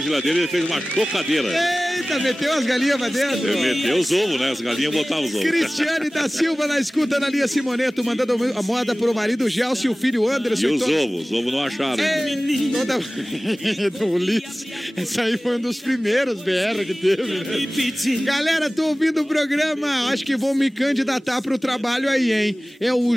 geladeira e ele fez uma chocadeira. Eita, meteu as galinhas pra dentro. Ele meteu os ovos, né? As galinhas botavam os ovos. Cristiane da Silva na escuta na linha Simoneto, mandando a moda pro marido Gelson e o filho Anderson. E os ovos? Os ovos não acharam. Ei, toda... do Ulisses. Esse aí foi um dos primeiros BR que teve, né? Galera, tô ouvindo o programa. Acho que vou me candidatar pro trabalho aí, hein? É o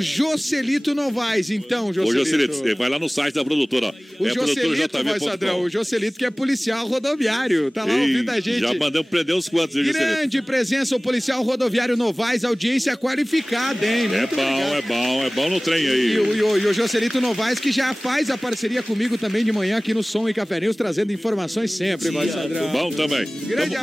Jocelito Novaes, então, Ô, Jocelito. Jocelito, você vai lá no site da produtora. ó. O é Jocelito, vai, Sadrão. O Jocelito que é policial rodoviário. Tá lá Ei, ouvindo a gente. Já mandamos prender uns quantos, viu, Jocelito? Grande presença, o policial rodoviário Novaes, audiência qualificada, hein? É Muito bom, obrigado. é bom, é bom no trem aí. E o, e o- e o Jocelito Novaes, que já faz a parceria comigo também de manhã aqui no Som e Café News, trazendo informações sempre, voz padrão. Bom também. Grande Tamo-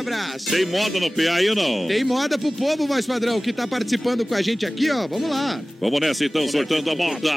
abraço. Tem moda no PA aí ou não? Tem moda pro povo, voz padrão, que tá participando com a gente aqui, ó. Vamos lá. Vamos nessa então, sortando a moda.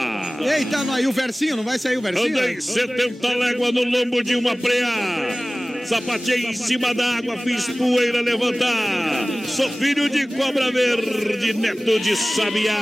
Eita, não, aí o versinho, não vai sair o versinho? Andei 70 léguas no lombo de uma preá. Sapateei em cima da água, fiz poeira levantar. Sou filho de cobra verde, neto de sabiá.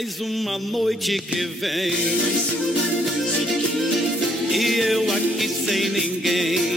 Mais uma noite que vem. E eu aqui sem ninguém.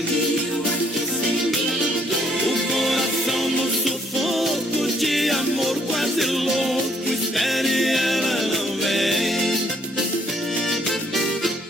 O coração no sufoco de amor quase louco. Espere, ela não vem.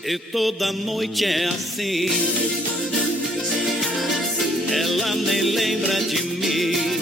E toda noite é assim. Ela nem lembra de mim.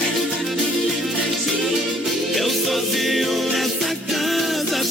Eu sozinho nessa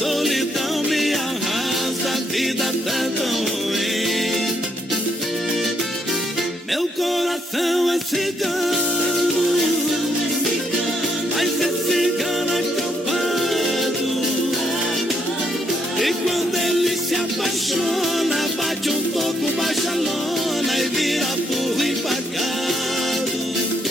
solidão me arrasa, a vida tá tão ruim.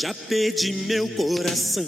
Já pedi meu coração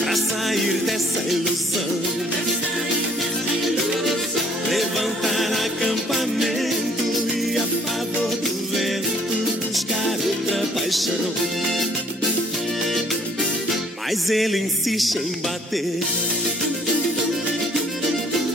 pra sair dessa ilusão. Levantar acampamento e a favor do vento buscar outra paixão. Mas ele insiste em bater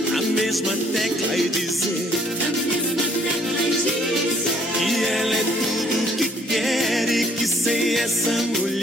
na mesma tecla e dizer essa mulher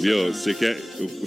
Viu? Se, quer,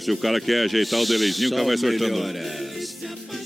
se o cara quer ajeitar o delayzinho, o cara vai sortando.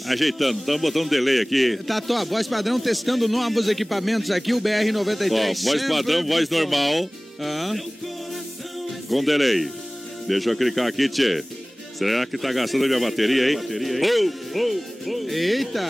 Ajeitando, estamos botando delay aqui. Tá top, voz padrão testando novos equipamentos aqui, o BR-93. Ó, voz padrão, voz normal. Ah. Com delay. Deixa eu clicar aqui, tchê. Será que tá gastando a minha bateria aí? Oh, oh, oh. Eita!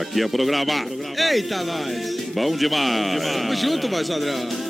Aqui é programar. Eita, nós! Bom demais. Tamo junto, voz padrão.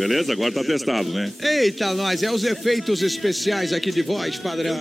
Beleza? Agora tá testado, né? Eita, nós, é os efeitos especiais aqui de voz padrão.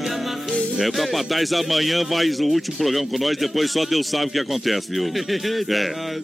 É, o Capataz amanhã vai o último programa com nós, depois só Deus sabe o que acontece, viu? Eita, É. nós.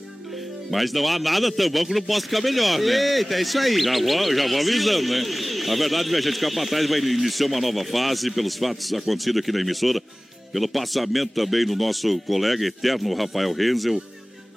Mas não há nada tão bom que não possa ficar melhor, né? Eita, é isso aí. Já vou, já vou avisando, né? Na verdade, minha gente, Capataz vai iniciar uma nova fase pelos fatos acontecidos aqui na emissora, pelo passamento também do nosso colega eterno Rafael Renzel,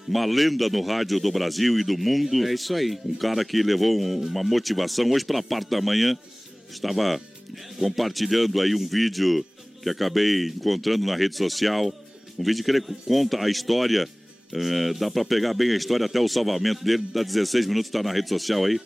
uma lenda no rádio do Brasil e do mundo. É isso aí. Um cara que levou um- uma motivação. Hoje, para a parte da manhã, estava compartilhando aí um vídeo que acabei encontrando na rede social. Um vídeo que ele conta a história. eh, dá para pegar bem a história até o salvamento dele. Dá 16 minutos, está na rede social aí.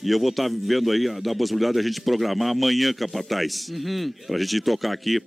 E eu vou estar vendo aí a, da possibilidade da gente programar amanhã, Capataz. Uhum. Pra gente tocar aqui,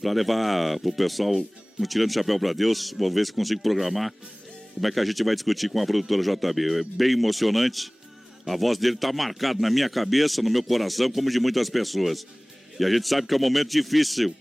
pra levar pro pessoal, no Tirando o Chapéu pra Deus, vou ver se consigo programar como é que a gente vai discutir com a produtora JB. É bem emocionante. A voz dele tá marcada na minha cabeça, no meu coração, como de muitas pessoas. E a gente sabe que é um momento difícil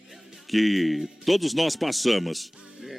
que todos nós passamos.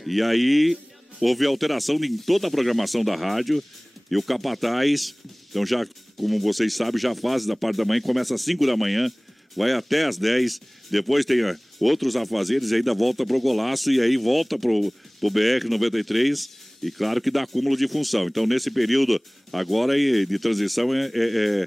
E aí houve alteração em toda a programação da rádio. E o Capataz, então já, como vocês sabem, já faz da parte da manhã, começa às 5 da manhã, vai até às 10. Depois tem ah, outros afazeres e ainda volta pro Golaço e aí volta pro, pro BR 93. E claro que dá acúmulo de função. Então, nesse período agora de transição, é, é- é-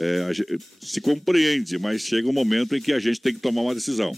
é, se compreende, mas chega um momento em que a gente tem que tomar uma decisão.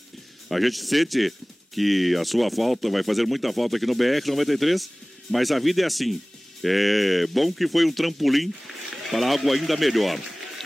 A gente sente que a sua falta vai fazer muita falta aqui no BR 93, mas a vida é assim. É bom que foi um trampolim para algo ainda melhor.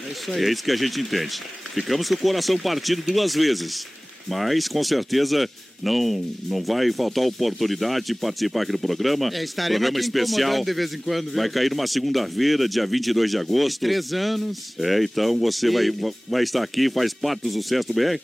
É isso E é aí. isso que a gente entende. Ficamos com o coração partido duas vezes, mas com certeza não, não vai faltar oportunidade de participar aqui do programa. É, programa especial. incomodando de vez em quando? Vai cair numa segunda-feira, dia 22 de agosto. Três anos. É, então você vai, vai estar aqui, faz parte do sucesso do BR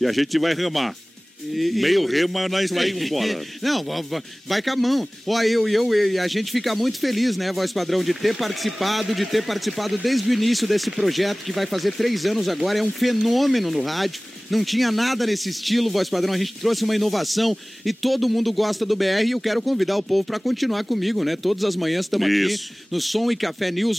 e a gente vai remar. E- e- Meio remo, mas nós vai embora. Não, vai, vai- com a mão. Ó, eu, eu, eu, e a gente fica muito feliz, né, Voz Padrão, de ter participado, de ter participado desde o início desse projeto, que vai fazer três anos agora, é um fenômeno no rádio. Não tinha nada nesse estilo, voz padrão. A gente trouxe uma inovação e todo mundo gosta do BR. E eu quero convidar o povo para continuar comigo, né? Todas as manhãs estamos aqui no Som e Café News,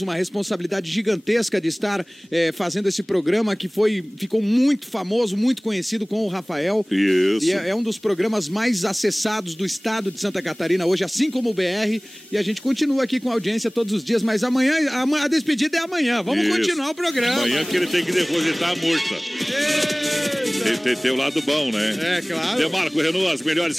uma responsabilidade gigantesca de estar eh, fazendo esse programa que foi ficou muito famoso, muito conhecido com o Rafael. Isso. E é, é um dos programas mais acessados do estado de Santa Catarina hoje, assim como o BR. E a gente continua aqui com a audiência todos os dias, mas amanhã a, a despedida é amanhã. Vamos Isso. continuar o programa. Amanhã que ele tem que depositar a multa. Tem, tem, tem o lado bom, né? É, claro. Demarco Renault, as melhores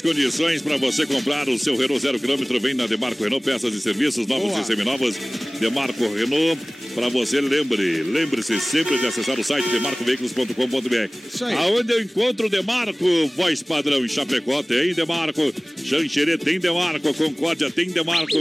condições para você comprar o seu Renault zero quilômetro. Vem na Demarco Renault, peças e serviços novos Boa. e seminovos. Demarco Renault, para você, lembre. Lembre-se sempre de acessar o site demarcoveículos.com.br. Isso aí. Aonde eu encontro o Demarco? Voz padrão em Chapecó tem Demarco. Xanxerê tem Demarco. Concórdia tem Demarco.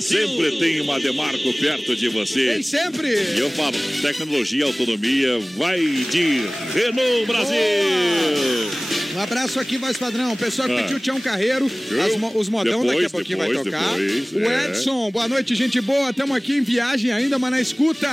Sempre tem uma Demarco perto de você. Tem sempre. E eu falo, tecnologia autonomia vai de Renault Brasil! Brasil! Um abraço aqui, voz padrão. O pessoal que Ah. pediu Tião Carreiro, as os modão daqui a Depois, pouquinho vai depois, tocar. depois, o é. Edson, boa noite, gente boa. Estamos aqui em viagem ainda, mas na escuta.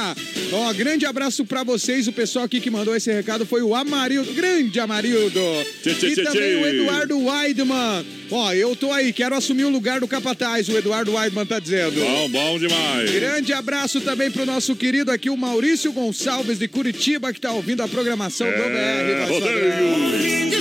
Ó, grande abraço pra vocês. O pessoal aqui que mandou esse recado foi o Amarildo, grande Amarildo. Tchê, tchê, e tchê, também tchê. o Eduardo Weidman. Ó, eu tô aí, quero assumir o lugar do capataz, o Eduardo Weidman tá dizendo. Bom, bom demais. Grande abraço também pro nosso querido aqui, o Maurício Gonçalves de Curitiba, que tá ouvindo a programação do É, BR.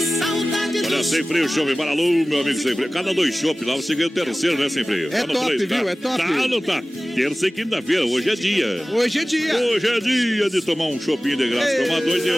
Sem freio, shopping Baralu, meu amigo sem freio. Cada dois shopping lá, você ganha o terceiro, né, sem freio? É Tá top, três, tá? viu? É top. Tá, não tá? Terça e quinta-feira, hoje é dia. Hoje é dia. Hoje é dia de tomar um shopping de graça. Tomar dois de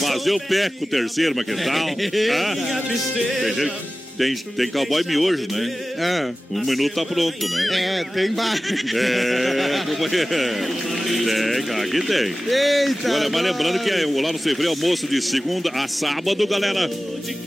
Fazer o pé com o terceiro, mas que tal? Ah, tem, gente- tem, tem cowboy miojo, né? É. Um minuto tá pronto, né? É, tem mais. É, companheiro. Tem, cara, aqui tem. Eita! Olha, mas lembrando que é, lá no Sem Freio almoço de segunda a sábado, galera.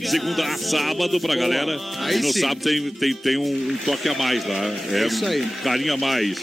Segunda a sábado pra galera. Aí e no sim. sábado tem, tem, tem um, toque a mais lá. É Isso aí. Carinho a mais.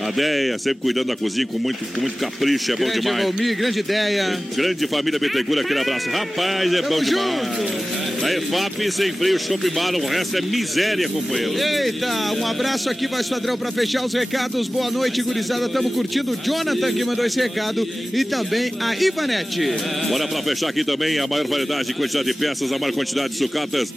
A Deia sempre cuidando da cozinha com muito, com muito capricho, é bom Grande demais. Valmir, grande ideia. Grande família Betecura, aquele abraço. Rapaz, é Tamo bom demais. Na EFAP, sem freio, shopping bar, o resto é miséria, companheiro. Eita, um abraço aqui, voz padrão, pra fechar os recados. Boa noite, gurizada. Estamos curtindo o Jonathan que mandou esse recado e também a Ivanete. Bora pra fechar aqui também a maior variedade e quantidade de peças, a maior quantidade de sucatas.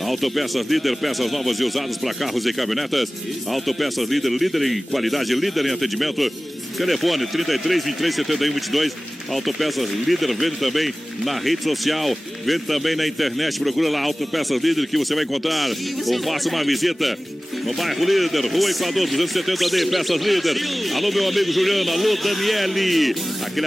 Autopeças líder, peças novas e usadas para carros e caminhonetas. Autopeças líder, líder em qualidade, líder em atendimento. Telefone 33 23 71 22. Autopeças líder, vende também na rede social, vende também na internet. Procura lá Autopeças líder que você vai encontrar. Ou faça uma visita no bairro Líder, Rua Equador 270D, Peças Líder. Alô, meu amigo Juliano, alô, Daniele. Aquele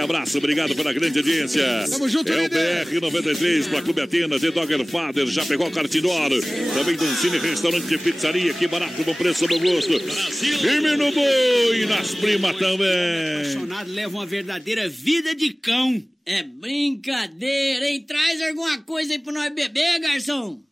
abraço, obrigado pela grande audiência. Tamo junto, É o líder. BR-93 para Clube Atenas, The Dogger Father, já pegou Cartidor. Também um cine, restaurante e pizzaria, que barato, bom preço, bom gosto. Firme no boi, nas primas também. apaixonado leva uma verdadeira vida de cão. É brincadeira, hein? Traz alguma coisa aí pra nós beber, garçom.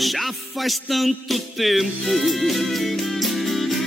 Já faz tanto tempo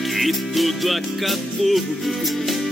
que tudo acabou.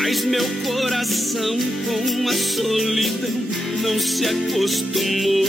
Mas meu coração com a solidão não se acostumou.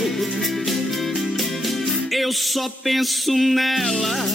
Eu só penso nela,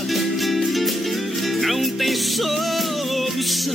não tem solução.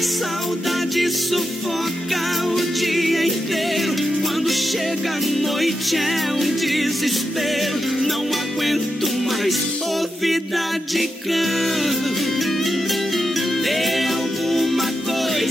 Saudade sufoca o dia inteiro. Quando chega a noite é um desespero. Não aguento mais ouvir de cão.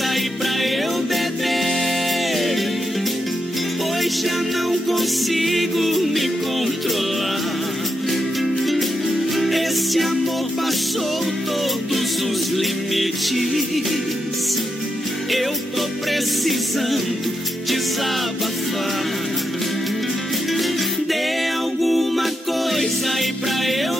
Aí pra eu beber. Pois já não consigo me controlar. Esse amor passou todos os limites. Eu tô precisando desabafar.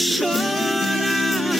Chorar.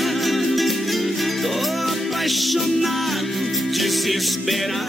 Tô apaixonado, desesperado.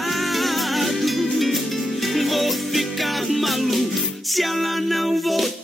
Vou ficar maluco se ela não voltar.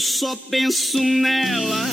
Só penso nela.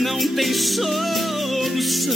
Não tem solução.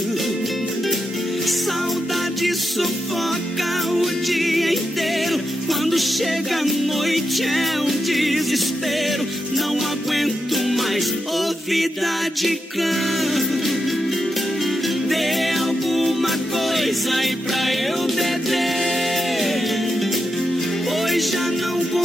Saudade sufoca o dia inteiro. Quando chega a noite é um desespero. Não aguento mais ouvida de cão.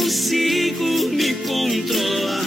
Consigo me controlar.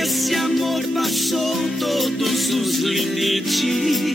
Esse amor passou todos os limites.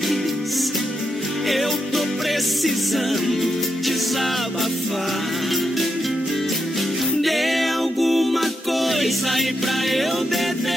Eu tô precisando desabafar. Dê alguma coisa aí pra eu beber.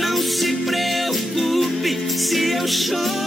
Não se preocupe se eu chorar.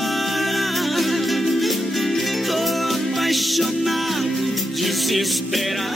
Tô apaixonado, desesperado.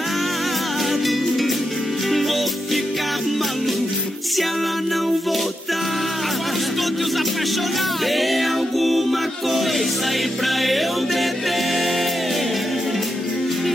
Vou ficar maluco se ela não voltar. Agora escute os apaixonados. Dê alguma coisa aí pra eu beber.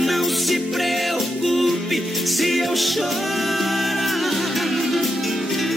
Não se preocupe se eu chorar.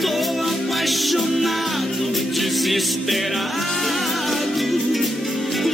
Tô apaixonado, desesperado.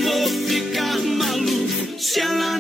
Vou ficar maluco se ela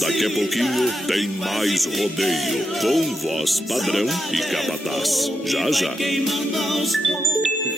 Daqui a pouquinho tem mais rodeio com voz padrão e capataz. Já já.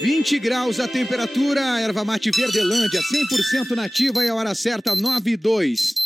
20 graus a temperatura, erva mate Verdelândia, 100% nativa e a hora certa 9 e 2.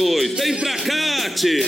Vem pra cá, tchê.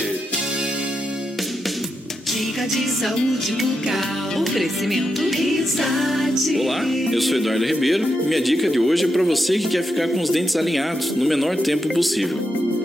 Dica de saúde bucal. Oferecimento Risate. Olá, eu sou Eduardo Ribeiro. Minha dica de hoje é para você que quer ficar com os dentes alinhados no menor tempo possível.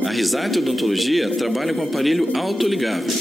A Risate Odontologia trabalha com aparelho autoligável.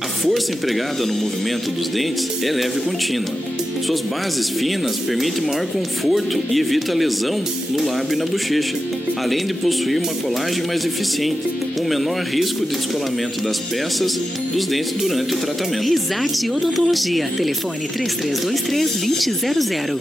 A força empregada no movimento dos dentes é leve e contínua. Suas bases finas permitem maior conforto e evita lesão no lábio e na bochecha, além de possuir uma colagem mais eficiente, com menor risco de descolamento das peças dos dentes durante o tratamento. Risate Odontologia. Telefone 3323-2000.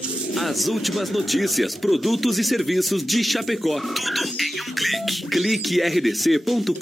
As últimas notícias, produtos e serviços de Chapecó. Tudo em um clique. Clique rdc.com.br.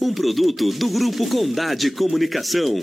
Um produto do Grupo Condade Comunicação.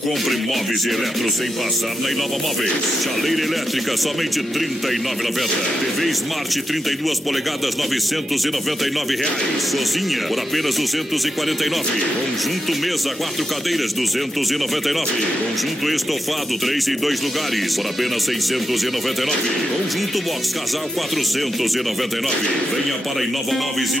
Compre móveis e eletro sem passar na Inova Móveis. Chaleira elétrica, somente R$ 39,90. TV Smart 32 polegadas, 999 reais. Cozinha, por apenas R$ 249. Conjunto mesa, quatro cadeiras, R$ 299. Conjunto estofado, três e dois lugares, por apenas R$ 699. Conjunto box casal, R$ 499. Venha para a Inova Móveis e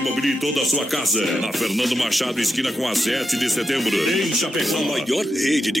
mobilie toda a sua casa. Na Fernando Machado, esquina com a 7 de setembro. Em Chapecó. A maior rede de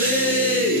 Nova Play.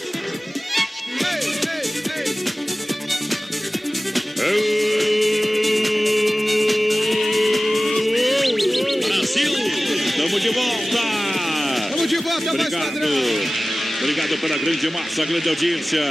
Obrigado pela grande massa, grande audiência.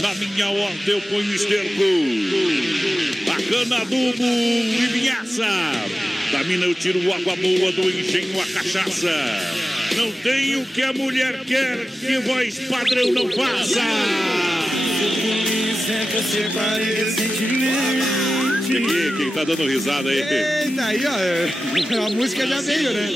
Na minha horta eu ponho esterco. Bacana adubo e vinhaça. Da mina eu tiro água boa, do engenho a cachaça. Não tem o que a mulher quer que voz padrão não faça. Quem, quem tá dando risada aí? Eita, aí, ó. A música já veio, né?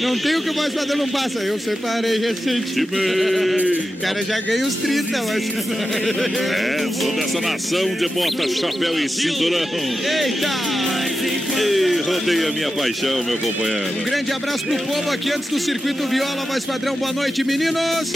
Não tem o que mais padrão não passa. Eu separei recentemente. O cara já ganha os 30, mas. É, sou dessa nação de bota, chapéu e cinturão. Eita! E rodeia minha paixão, meu companheiro. Um grande abraço pro povo aqui antes do Circuito Viola, mais padrão. Boa noite, meninos.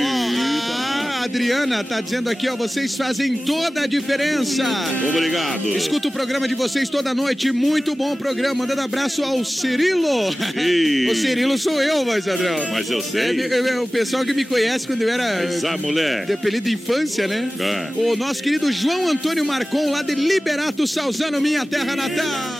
Ó, a Adriana tá dizendo aqui, ó, vocês fazem toda a diferença. Obrigado. Escuta o programa de vocês toda noite, muito bom programa. Mandando abraço ao Cirilo. O Cirilo sou eu, mais padrão. Mas eu É, sei. é, é o pessoal que me conhece quando eu era Essa mulher. de apelido de infância, né? É. O nosso querido João Antônio Marcon, lá de Liberato Salzano, minha terra natal.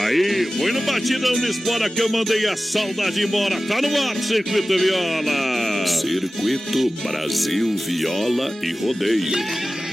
Aí, foi no batidão de espora que eu mandei a saudade embora. Tá no ar, Circuito Viola. Circuito Brasil Viola e Rodeio.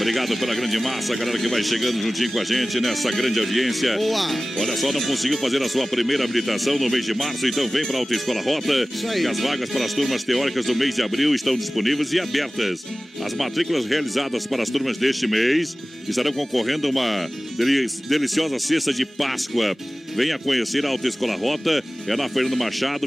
Obrigado pela grande massa, galera que vai chegando juntinho com a gente nessa grande audiência. Boa. Olha só, não conseguiu fazer a sua primeira habilitação no mês de março, então vem para a Autoescola Rota. Isso aí. Que as vagas para as turmas teóricas do mês de abril estão disponíveis e abertas. As matrículas realizadas para as turmas deste mês estarão concorrendo a uma deliciosa cesta de Páscoa. Venha conhecer a Autoescola Rota, é na Fernando Machado,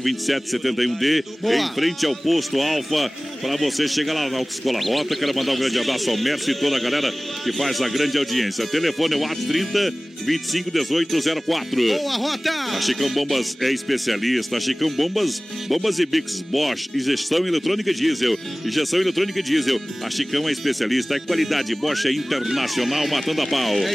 2771D, Boa. em frente ao posto Alfa, para você chegar lá na Autoescola Rota. Quero mandar um grande abraço ao Mércio e toda a galera que faz a grande audiência. Telefone é o WhatsApp 30 25 18 04. Boa, Rota! A Chicão Bombas é especialista. A Chicão Bombas, bombas e bics Bosch, injeção eletrônica diesel. Injeção eletrônica diesel. A Chicão é especialista. É qualidade. Bosch é internacional, matando a pau. É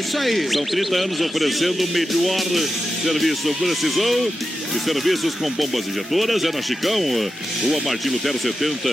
isso aí. São 30 anos oferecendo o melhor serviço. Precisou de serviços com bombas injetoras? É na Chicão, Rua Martim Lutero 70,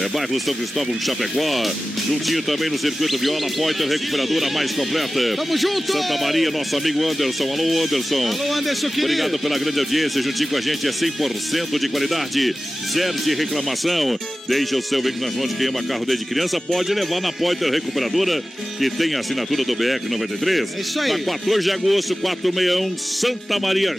é bairro São Cristóvão, Chapecó. Juntinho também no Circuito Viola, Poiter, recuperadora mais completa. Tamo junto! Santa Maria, nosso amigo Anderson. Alô, Anderson. Alô, Anderson, querido. Obrigado pela grande audiência. Juntinho com a gente é 100% de qualidade. Zero de reclamação. Deixa o seu veículo nas mãos de quem ama carro desde criança. Pode levar na Poiter Recuperadora, que tem a assinatura do BR 93. É isso aí. Tá 14 de agosto, 461, Santa Maria,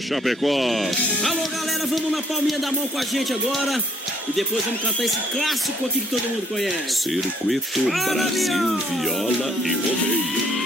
Chapecó. Alô, galera, vamos na palminha da mão com a gente agora. E depois vamos cantar esse clássico aqui que todo mundo conhece. Circuito Brasil Viola e Rodeio.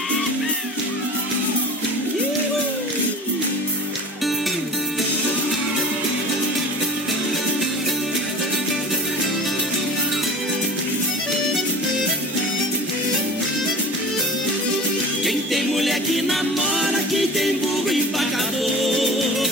Quem tem mulher que namora, quem tem burro empacador.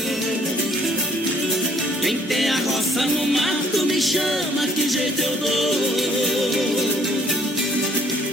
Quem tem a roça no mato me chama, que jeito eu dou.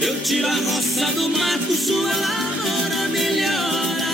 Eu tiro a roça do mato, sua lavoura melhora.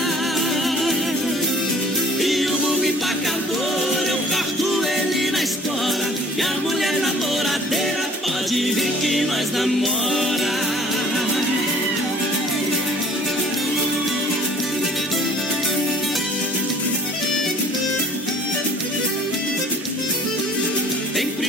E o burro empacador, eu corto ele na espora. E a mulher namoradeira pode vir que nós namora.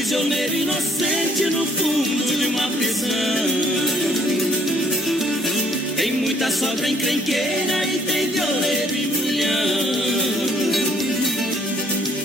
Prisioneiro inocente no fundo de uma prisão. Tem muita sogra encrenqueira e tem violeiro e mulher.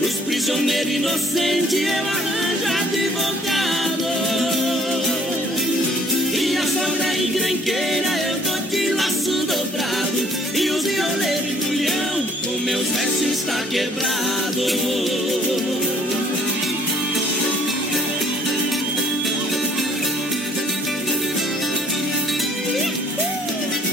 Os prisioneiro inocente, eu arranjo advogado. E a sogra encrenqueira, eu dou de laço dobrado. E os violeiros e bulhão, com meus versos está quebrado.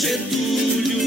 Getúlio.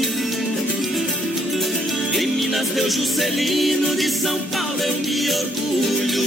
Em Minas deu Juscelino, de São Paulo eu me orgulho.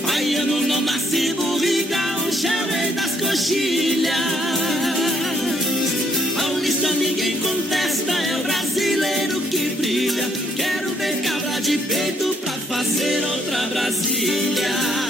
Baiano não nasce burriga, o chão rei das coxilhas. Paulista ninguém contesta, é o brasileiro que brilha. Quero ver cabra de peito pra fazer outra Brasília.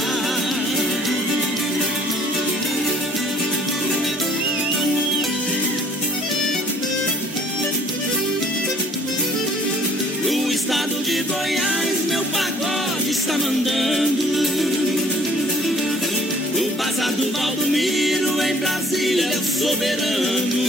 Em Brasília é o soberano.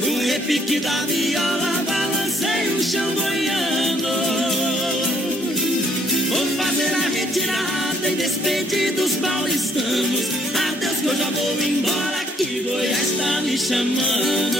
No repique da viola, balancei o chão goiano. Vou fazer a retirada e despedir dos paulistanos. Adeus que eu já vou embora, que Goiás está me chamando.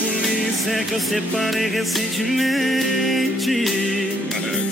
Polícia é que eu separei recentemente.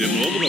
De novo?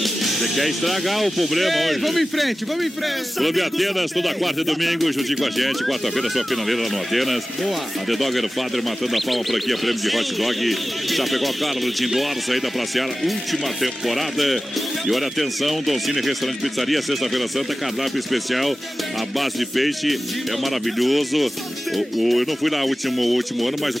Você quer estragar o problema Ei, hoje? vamos em frente, vamos em frente. Clube Atenas, toda quarta e domingo, juntinho com a gente. Quarta-feira, sua finaleira lá no Atenas. Boa. A The Dogger Father matando a palma por aqui, a prêmio de hot dog. Chapecó Carlos de Indoor, saída pra Seara, última temporada. E olha, atenção, Doncini Restaurante Pizzaria, sexta-feira santa, cardápio especial, a base de peixe, é maravilhoso. O, o- eu não fui lá no último, último ano, mas o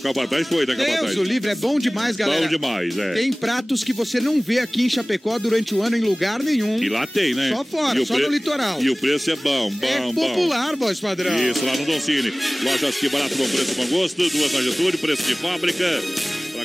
Capataz foi, né, Capataz? Deus, o livro é bom demais, galera. Bom demais, é. Tem pratos que você não vê aqui em Chapecó durante o ano em lugar nenhum. E lá tem, né? Só fora, só no litoral. E o preço é bom, bom, É bom. popular, voz padrão. Isso, lá no Doncini. Lojas que barato, bom preço, bom gosto. Duas na Getúlio, preço de fábrica.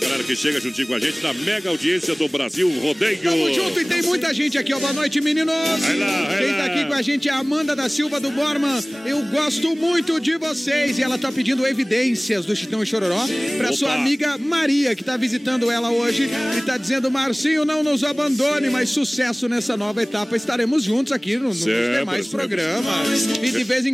Galera que chega juntinho com a gente na mega audiência do Brasil Rodeio. Tamo junto e tem muita gente aqui, ó. Boa noite, meninos. Vai lá, vai Quem tá aqui com a gente é a Amanda da Silva do Borman. Eu gosto muito de vocês. E ela tá pedindo evidências do Chitão e Chororó pra Opa. sua amiga Maria, que tá visitando ela hoje e tá dizendo: Marcinho, não nos abandone, mas sucesso nessa nova etapa. Estaremos juntos aqui no- nos Sempre, demais sempre. programas. E de vez em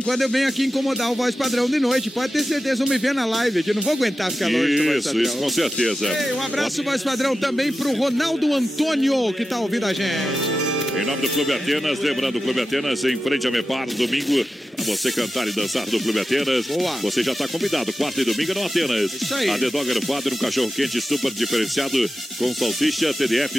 quando eu venho aqui incomodar o voz padrão de noite. Pode ter certeza, vão me ver na live aqui. Não vou aguentar ficar longe do voz Isso, isso, com certeza. Ei, um abraço, voz padrão, também pro Ronaldo Antônio, que tá ouvindo a gente. Em nome do Clube Atenas, lembrando, o Clube Atenas em frente a Mepar, domingo, pra você cantar e dançar do Clube Atenas. Boa. Você já está convidado, quarta e domingo no Atenas. Isso aí. A The Dogger Father, um cachorro quente super diferenciado, com salsicha TDF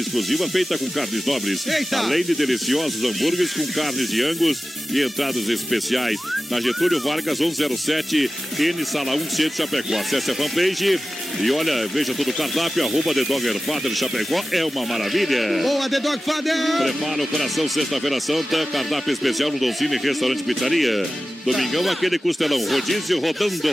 exclusiva, feita com carnes nobres. Eita. Além de deliciosos hambúrgueres com carnes de angus e entradas especiais. Na Getúlio Vargas, 107, N Sala 1, Centro Chapecó. Acesse a fanpage e olha, veja todo o cardápio, arroba The Dogger Father Chapecó. É uma maravilha. Boa, The Dog Father! Prepara o coração, sexta-feira santa, cardápio especial no Doncini Restaurante Pizzaria. Thank you. Domingão, aquele costelão, rodízio rodando,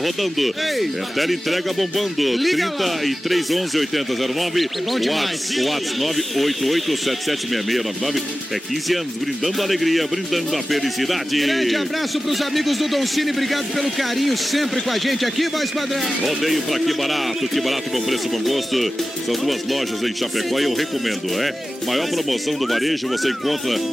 rodando. Ei. É tela entrega bombando. Liga lá. 3311 8009. É demais. WhatsApp 988776699. É 15 anos, brindando a alegria, brindando a felicidade. Grande abraço pros amigos do Doncini, obrigado pelo carinho sempre com a gente aqui, voz padrão. Rodeio pra que barato, que barato, bom preço, bom gosto. São duas lojas em Chapecó e eu recomendo, é? Maior promoção do varejo você encontra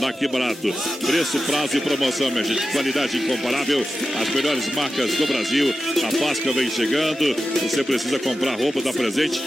na Que Barato. Preço, prazo e promoção, minha gente. Qualidade incomparável, as melhores marcas do Brasil. A Páscoa vem chegando, você precisa comprar roupa, dar presente.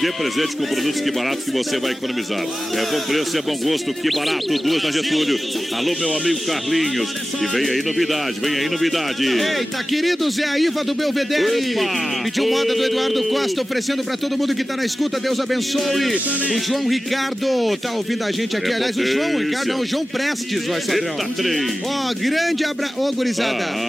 Dê presente com produtos Que Barato que você vai economizar. É bom preço, é bom gosto, Que Barato, duas na Getúlio. Alô, meu amigo Carlinhos. E vem aí novidade, vem aí novidade. Eita, queridos, é a Iva do Belvedere. Opa! Pediu moda do Eduardo Costa, oferecendo pra todo mundo que tá na escuta. Deus abençoe. O João Ricardo tá ouvindo a gente aqui. É Aliás, o João potência. Ricardo, não, o João Prestes, vai trem. Ó, grande abraço. Ô, gurizada, Ah.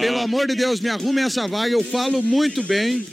pelo amor de Deus, me arrume essa vaga. Eu falo muito bem.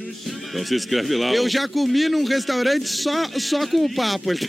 Então se inscreve lá. Eu já comi num restaurante só, só com o papo. Eita.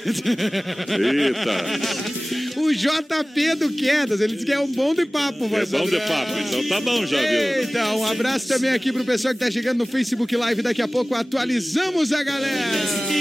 O JP do Quedas. Ele disse que é um bom de papo, É voz bom de papo, então tá bom já, viu? Eita, um abraço também aqui pro pessoal que tá chegando no Facebook Live. Daqui a pouco atualizamos a galera.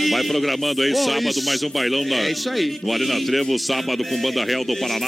Vai programando aí, Pô, sábado, isso- mais um bailão na, É isso aí. no Arena Trevo, sábado com Banda Real do Paraná.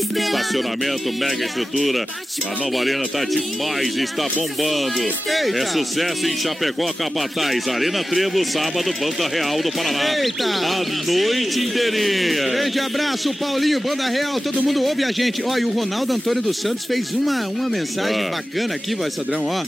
Estacionamento, mega estrutura. A nova arena tá demais, está bombando. É sucesso em Chapecó, Capataz. Arena Trevo, sábado, Banda Real do Paraná. Eita. A noite inteirinha. Grande abraço, Paulinho, Banda Real, todo mundo ouve a gente. Ó, e o Ronaldo Antônio dos Santos fez uma, uma mensagem Ah. bacana aqui, voz padrão, ó.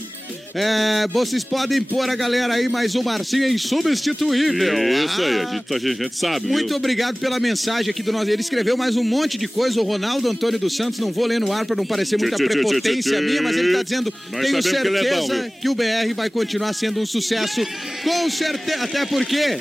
É, vocês podem pôr a galera aí, mas o Marcinho é insubstituível. Isso aí, a Ah, gente, a gente sabe. Muito viu? obrigado pela mensagem aqui do nosso. Ele escreveu mais um monte de coisa. O Ronaldo Antônio dos Santos, não vou ler no ar para não parecer muita Tchê, tchê, tchê, prepotência tchê, minha, mas ele tá dizendo: Nós tenho sabemos que é bom, certeza que o BR vai continuar sendo um sucesso. Com certeza. Até porque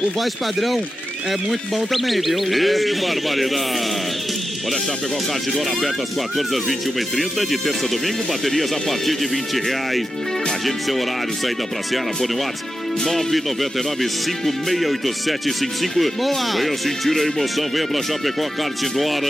o voz padrão é muito bom também, viu? Ê, barbaridade! Olha, Chapecó Cartidor aberta às 14 às 21h30, de terça a domingo, baterias a partir de 20 reais. Agende seu horário, saída pra Seara, fone WhatsApp 999-568755. Boa! Venha sentir a emoção, venha pra Chapecó Cartidor.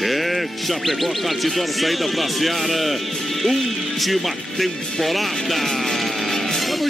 É, Chapecó Cartidor, saída pra Seara, última temporada.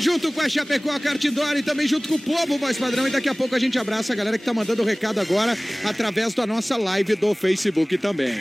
Junto com a Chapecó, a Cartidora e também junto com o povo, voz padrão. E daqui a pouco a gente abraça a galera que tá mandando o recado agora através da nossa live do Facebook também.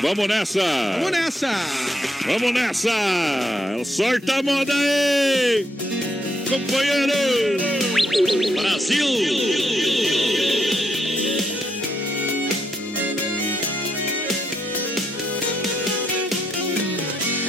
Vamos nessa! Vamos nessa! Vamos nessa! Sorta a moda aí! Companheiro! Brasil!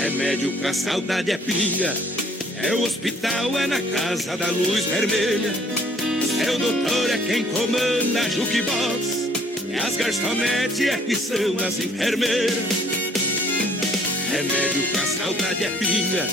Remédio pra saudade é pinga. É o hospital, é na casa da luz vermelha. Seu doutor é quem comanda a jukebox. E as garçonetes é que são as enfermeiras. Remédio pra saudade é pinga.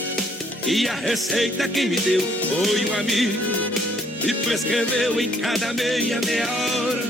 E a receita quem me deu foi um amigo. E prescreveu em cada meia, meia hora.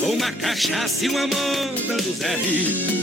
Uma cachaça e uma moda do Zé Rico.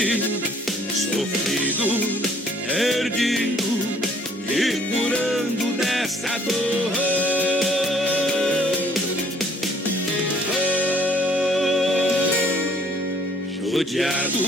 Sofrido, perdido e curando dessa dor. Judiado,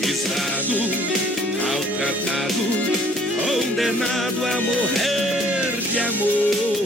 pisado, maltratado, condenado a morrer de amor.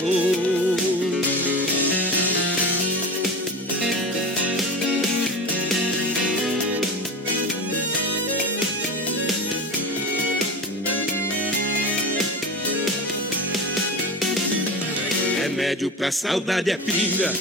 Remédio pra saudade é pinga.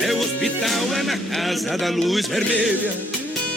É o hospital, é na casa da luz vermelha.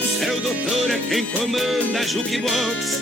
O seu doutor é quem comanda a jukebox.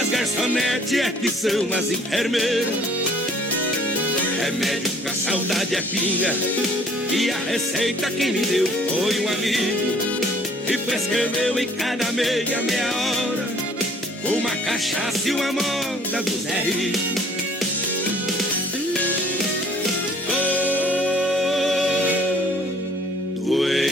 As garçonetes é que são as enfermeiras. Remédio pra saudade é pinga. E a receita quem me deu foi um amigo. E prescreveu em cada meia, meia hora. Uma cachaça e uma moda do Zé Rico.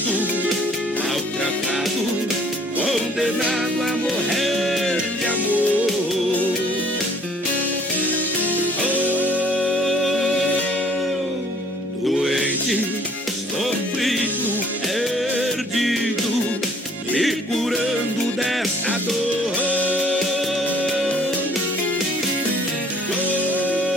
Pisado, maltratado, condenado a morrer de amor.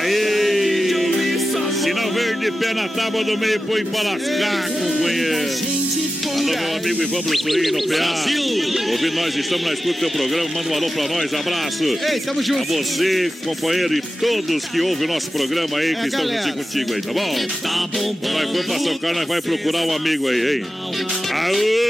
Aí! Sinal verde, pé na tábua do meio, põe para lascar, companheiro. Alô, meu amigo Ivan Brussuí no PA. Ouvindo nós, estamos na escuta do teu programa. Manda um alô pra nós, abraço. Ei, tamo junto. A você, companheiro, e todos que ouvem o nosso programa aí, que É, juntinho contigo aí, tá bom? Tá bom, Nós vamos pra São Carlos, nós vai procurar um amigo aí, hein? Aô, o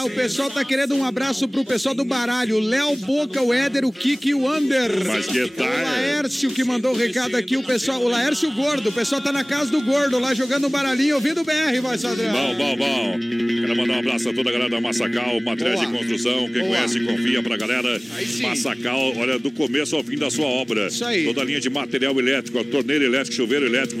pessoal tá querendo um abraço pro pessoal do baralho. O Léo Boca, o Éder, o Kiki e o Ander. Mas que tal? O Laércio que mandou o recado aqui, o pessoal, o Laércio Gordo, o pessoal tá na casa do Gordo lá jogando um baralhinho, ouvindo o BR, voz padrão. Bom, bom, bom. Quero mandar um abraço a toda a galera da Massacal, materiais de construção. Quem conhece, confia pra galera. Massacal, olha, do começo ao fim da sua obra. Isso aí. Toda a linha de material elétrico, torneira elétrica, chuveiro elétrico,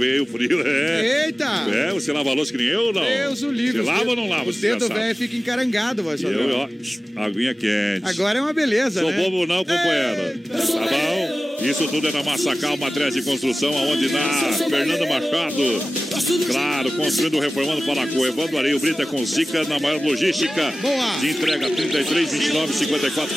veio o frio. É. Eita! É, você lava a louça que nem eu ou não? Deus o livre. Você lava ou não lava? Os dedos desgraçado? velho fica encarangado, padrão. Eu, ó, aguinha quente. Agora é uma beleza, Sou né? bobo não, companheiro. Tá bom? Isso tudo é na Massacal, materiais de construção, aonde na Fernanda Machado. Claro, construindo, reformando para com Evandro Areio Brita com Zica na maior logística. Boa. De entrega 33, 29, 54,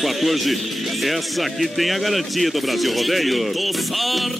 14. Essa aqui tem a garantia do Brasil Rodeio.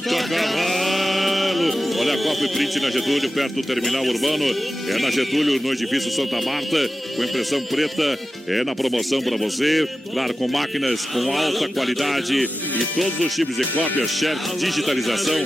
Cavalo. Olha a Copa e Print na Getúlio, perto do terminal urbano. É na Getúlio, no edifício Santa Marta, com impressão preta. É na promoção para você. Claro, com máquinas com alta qualidade e todos os tipos de cópia, xerox, digitalização,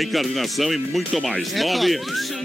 encarnação e muito mais. 999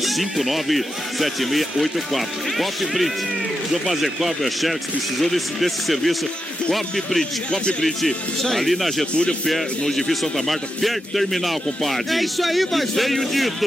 59 7684. Copy Print. Precisou fazer cópia, xerox, precisou desse, desse serviço. Copy Print, Copy Print. Ali na Getúlio, no edifício Santa Marta, perto do terminal, compadre. É isso aí, vai. Tenho dito.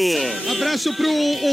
Abraço pro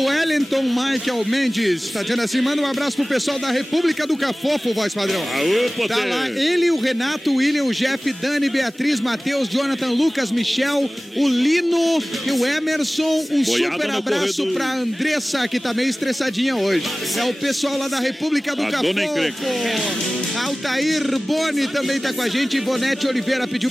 Wellington Michael Mendes. Tá dizendo assim, manda um abraço pro pessoal da República do Cafofo, voz padrão. Aô, Tá potência. lá ele, o Renato, o William, o Jeff, Dani, Beatriz, Matheus, Jonathan, Lucas, Michel, o Lino e o Emerson. Um super abraço corredor. pra Andressa, que tá meio estressadinha hoje. É o pessoal lá da República do A dona. Cafofo. Altair Boni também tá com a gente. Ivonete Oliveira pediu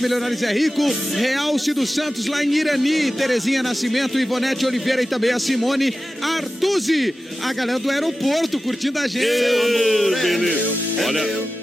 Milionários é Rico. Realce dos Santos lá em Irani. Terezinha Nascimento, Ivonete Oliveira e também a Simone Artuzzi. A galera do aeroporto curtindo a gente. Ô, beleza. Olha,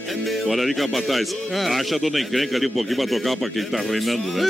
olha ali, capataz. Acha a dona encrenca ali um pouquinho pra tocar pra quem tá reinando, né?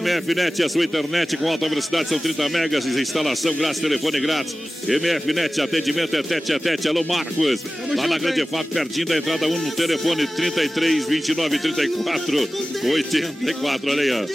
MFNet, a sua internet com alta velocidade, são 30 megas, instalação grátis, telefone grátis. MFNet, atendimento é tete a tete. Alô, Marcos. Lá na Grande FAP, pertinho da entrada 1, no telefone 33 29 34 84. Olha aí, ó.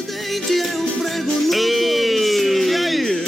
E aí?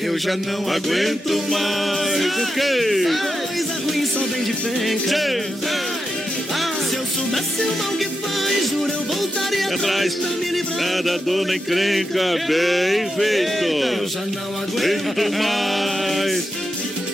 Eu já não aguento mais. O quê? Coisa ruim só vem de penca. Soubesse o mal que faz, juro eu voltaria Atrás. pra me livrar. Nada dona encrenca, bem feito. Eu já não Aguento mais.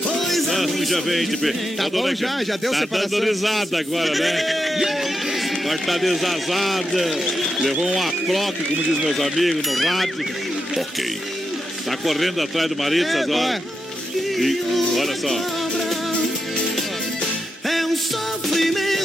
Coisa Ah, ruim já vem de pé. Tá dona bom já? Já deu tá separação? dando risada agora, né? Mas tá desazada. Levou um aproque, como diz meus amigos, no rádio. Ok. Tá correndo atrás do marido essas horas. E olha só. É um sofrimento,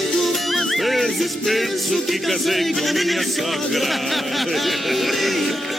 vezes penso que casei com minha sogra.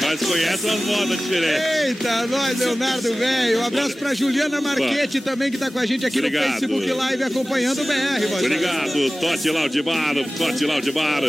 Mas conhece umas modas diferentes. Eita, nós, Leonardo, velho. Um abraço pra Juliana Marchetti também, que tá com a gente aqui Obrigado. no Facebook Live acompanhando o BR, Obrigado, Tote Laudibar, Tote Laudibar.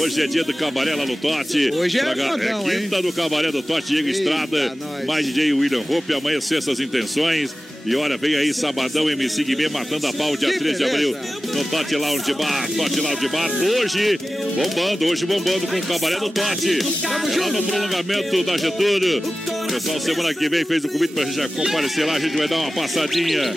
Hoje é dia do cabaré lá no Tote. Hoje é Pra É quinta do cabaré do Tote, Diego Eita, Estrada. nós. Mais DJ William Hope, amanhã sextas intenções. E olha, vem aí sabadão MC Guimê matando a pau dia Que 3 de abril no Tote Lounge Bar, Tote Lounge Bar. Hoje bombando, hoje bombando com o cabaré do Tote. É lá no prolongamento da Getúlio. O pessoal semana que vem fez o convite pra gente comparecer lá, a gente vai dar uma passadinha.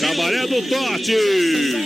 Cabaré do Tote.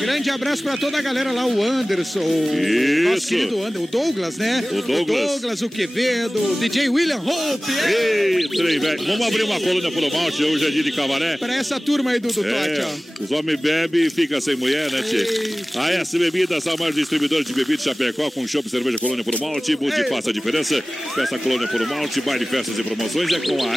Grande abraço pra toda a galera lá, o Anderson, o Isso. nosso querido Anderson, o Douglas, né? O Douglas. Douglas, o Quevedo, o DJ William Hope. É. Ei, trem velho. Vamos abrir uma coluna pro malte, hoje é dia de cabaré. Pra essa turma aí do, do Tote, É, ó. os homens bebem e ficam sem mulher, né, Tchê? A S Bebidas, a maior distribuidora de bebidas Chapecó, com chopp, cerveja, colônia por malte, Budi faça a diferença. Peça colônia por malte, baile, festas e promoções é com a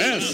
S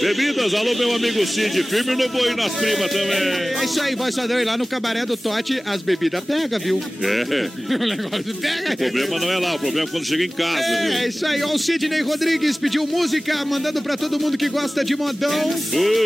Bebidas. Alô, meu amigo Cid, firme no boi nas primas também. É isso aí, voz padrão. E lá no cabaré do Tote, as bebidas pega, viu? É, o negócio pega. o problema não é lá, o problema é quando chega em casa, É viu? isso aí, ó, o Sidney Rodrigues pediu música, mandando pra todo mundo que gosta de modão.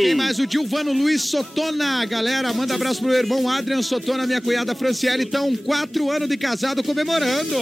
Quem mais? O Dilvano Luiz Sotona, galera, manda abraço pro meu irmão Adrian Sotona, minha cunhada Franciele, estão quatro anos de casado comemorando.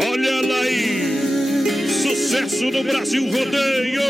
Olha lá aí, sucesso no Brasil Rodeio.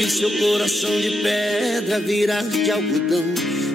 E seu coração de pedra virar de algodão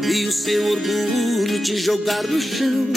E o seu orgulho te jogar no chão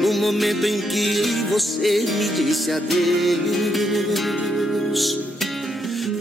No momento em que você me disse adeus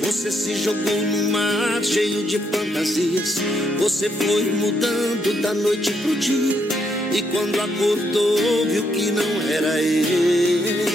Você se jogou num mar cheio de fantasias. Você foi mudando da noite pro dia. E quando acordou, viu que não era eu.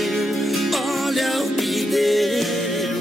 Olha o que deu.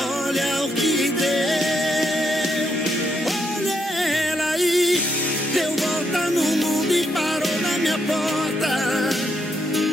Olha o que deu. Olha ela aí. Deu volta no mundo e parou na minha porta.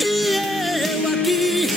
E eu aqui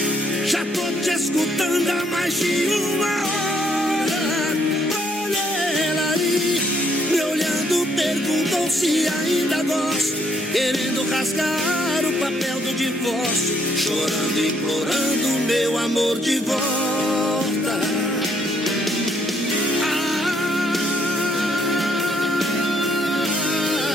já tô te escutando há mais de uma perguntou se ainda gosto. Querendo rasgar o papel do divórcio. Chorando, implorando meu amor de volta.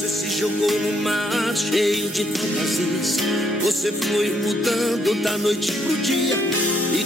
Se jogou no mar cheio de fantasias. Você foi mudando da noite pro dia.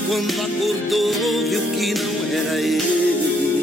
Quando acordou, viu que não era eu.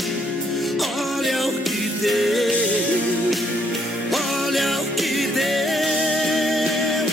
Olha o que deu. Olha o que deu.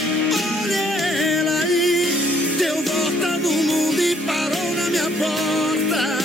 Olha ela aí. Deu volta no mundo e parou na minha porta.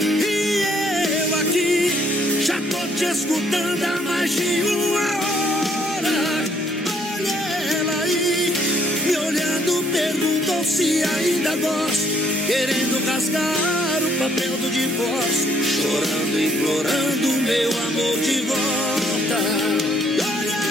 E eu aqui já tô te escutando há mais de uma hora. Olha ela aí, me olhando, perguntou se ainda gosto. Querendo rasgar o papel do divórcio. Chorando, implorando meu amor de volta. Olha,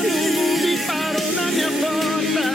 no mundo e parou na minha porta.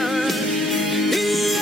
E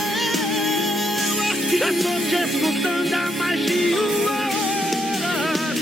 eu aqui já tô te escutando há mais de uma hora.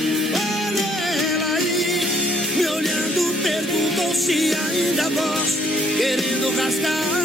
Olha ela aí, me olhando, perguntou se ainda gosto. Querendo rasgar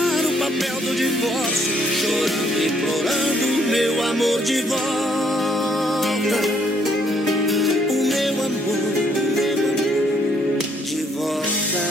papel do divórcio. Chorando, implorando meu amor de volta. O meu amor, o meu amor de volta.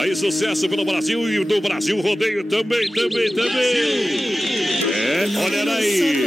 Aí, sucesso pelo Brasil e do Brasil Rodeio também, também, também. É, olha aí.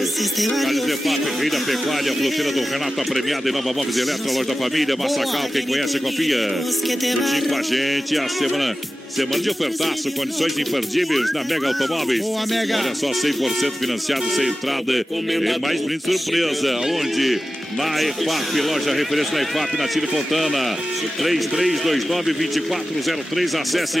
Carnes de Pato, Rei da Pecuária, fruteira do Renato, a premiada em Nova Móveis Eletro, loja da família, Massacal, quem conhece, confia. Juntinho com a gente, a semana. Semana de ofertaço, condições imperdíveis na Mega Automóveis. Boa, Mega. Olha só, 100% financiado, sem entrada. E mais brinde surpresa. Onde? Na EFAP, loja referência na EFAP, na Tire Fontana. 3329-2403. Acesse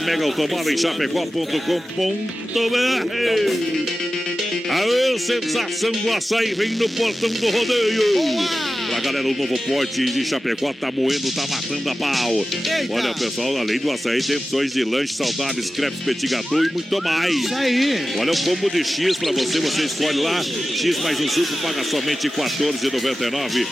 megaautomóveis.chapecó.com.br. Aê, sensação do açaí vem no portão do rodeio. Pra galera, o novo porte de Chapecó tá moendo, tá matando a pau. Olha, pessoal, além do açaí, tem opções de lanches saudáveis, crepes, petit gâteau e muito mais. Isso aí. Olha o combo de X pra você, você escolhe lá. X mais um suco, paga somente R$ 14,99.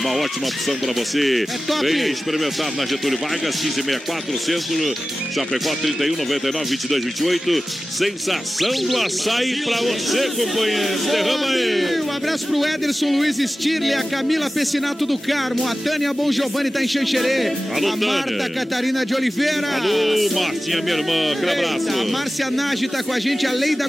Uma ótima opção pra você. É top. Venha experimentar na Getúlio Vargas, 1564, Centro, Chapecó, 31, 99, 22, 28. Sensação do açaí pra você, companheiro. Derrama aí. Um abraço pro Ederson Luiz Stirle, a Camila Pessinato do Carmo, a Tânia Bom Giovanni tá em Xanxerê, Alô, a Tânia. Marta Catarina de Oliveira. Alô, Martinha, minha irmã, aquele abraço. A Márcia Nagi tá com a gente, a Leida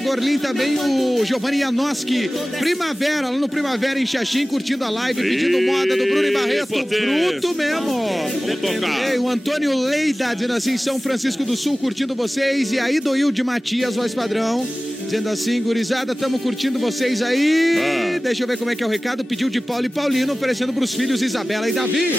Gorlin também, o Giovanni Janoski. Primavera, lá no Primavera em Xaxim, curtindo a live, pedindo moda do Bruno e Barreto. potência. Bruto mesmo. Vamos tocar. O Antônio Leida, dizendo assim, São Francisco do Sul, curtindo vocês. E aí, Doil de Matias, voz padrão. Dizendo assim, gurizada, tamo curtindo vocês aí. Ah. Deixa eu ver como é que é o recado. Pediu de Paulo e Paulino, oferecendo pros filhos Isabela e Davi.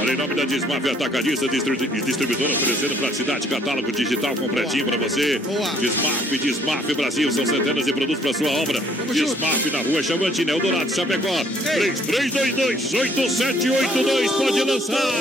Olha, em nome da Desmaf Atacadista distri- e Distribuidora, oferecendo praticidade, catálogo digital completinho para você. Boa. Desmaf, Desmaf Brasil, são centenas de produtos para sua obra. Desmaf na rua Chavantina, Eldorado, Chapecó. 3322-8782, pode lançar.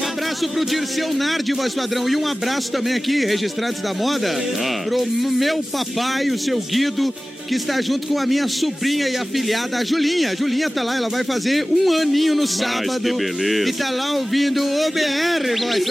Um abraço pro Dirceu Nardi, voz padrão. E um abraço também aqui, registrantes da moda, Ah. pro meu papai, o seu Guido, que está junto com a minha sobrinha e afilhada, a Julinha. A Julinha tá lá, ela vai fazer um aninho no sábado. que beleza. E tá lá ouvindo o BR, voz.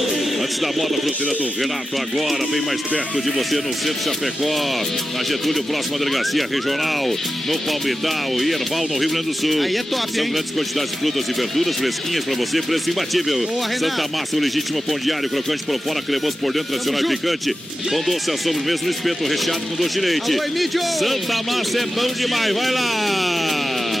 Antes da moda fruteira do Renato, agora bem mais perto de você no centro de Chapecó, na Getúlio, próxima delegacia regional, no Palmital e Erval, no Rio Grande do Sul. Aí é top, São hein? grandes quantidades de frutas e verduras fresquinhas para você, preço imbatível. Boa. Santa Massa, o legítimo pão diário, crocante por fora, cremoso por dentro, tradicional e picante. Pão doce a sobremesa no espeto recheado com doce de leite. Alô, Santa Massa é bom demais, vai lá!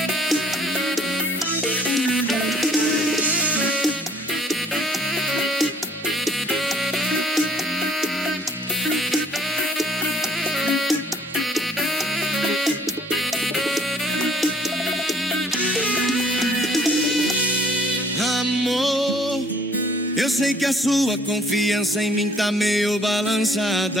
Que a sua confiança em mim tá meio balançada.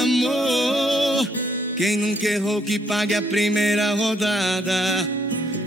Amor, quem nunca errou que pague a primeira rodada.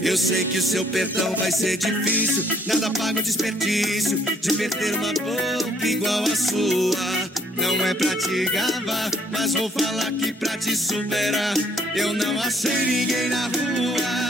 Eu sei que o seu perdão vai ser difícil. Nada paga o desperdício de perder uma boca igual a sua. Não é pra te gabar, mas vou falar que pra te superar. Eu não achei ninguém na rua.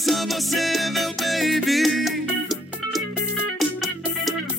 Só você é meu baby.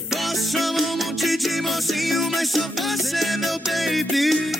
Posso chamar um monte de mocinho, mas só você é meu baby.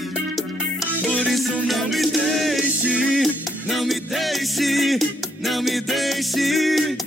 Por isso não me deixe, não me deixe, não me deixe.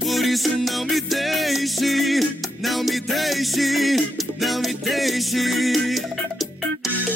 Por isso não me deixe, não me deixe, não me deixe.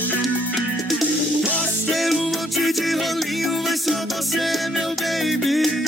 Posso só você meu baby.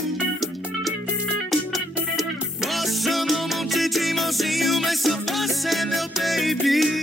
Posso chamar um monte de mocinho, mas só você meu baby.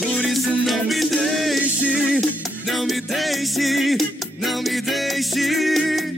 Por isso não me deixe, não me deixe, não me deixe.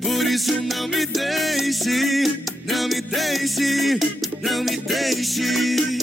Por isso não me deixe, não me deixe, não me deixe.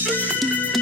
Segura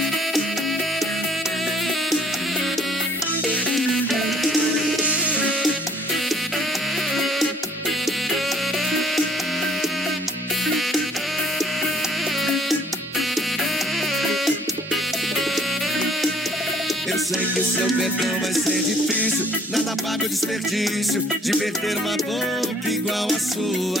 seu perdão vai ser difícil. Nada paga o desperdício de perder uma boca igual a sua.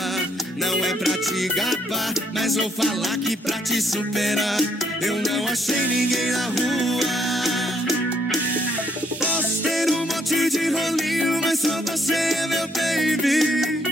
Não é pra te gabar, mas vou falar que pra te superar. Eu não achei ninguém na rua. Posso ter um monte de rolinho, mas só você é meu baby.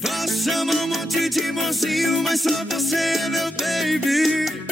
Posso chamar um monte de mocinho, mas só você é meu baby.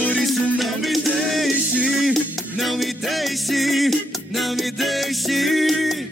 Por isso não me deixe, não me deixe, não me deixe.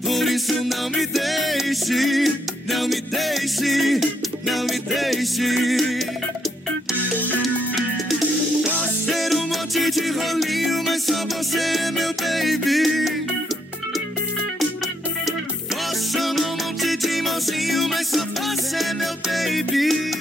Por isso não me deixe, não me deixe, não me deixe. Posso ter um monte de rolinho, mas só você é meu baby. Posso um monte de mocinho, mas só você é meu baby.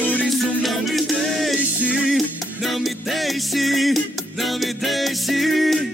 Por isso não me deixe, não me deixe, não me deixe.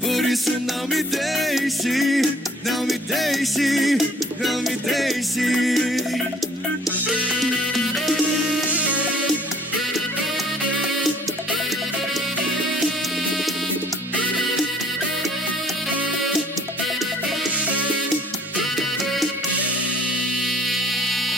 Por isso não me deixe, não me deixe, não me deixe.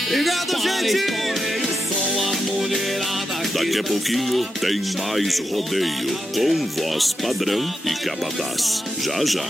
Obrigado, gente! Daqui a pouquinho tem mais rodeio com voz padrão e capataz. Já já.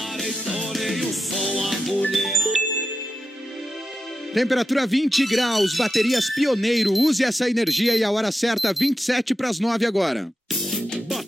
Temperatura 20 graus, baterias Pioneiro. Use essa energia e a hora certa, 27 para as 9 agora.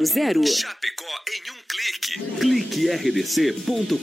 3328-3100. Chapecó em um clique. Clique rdc.com.br,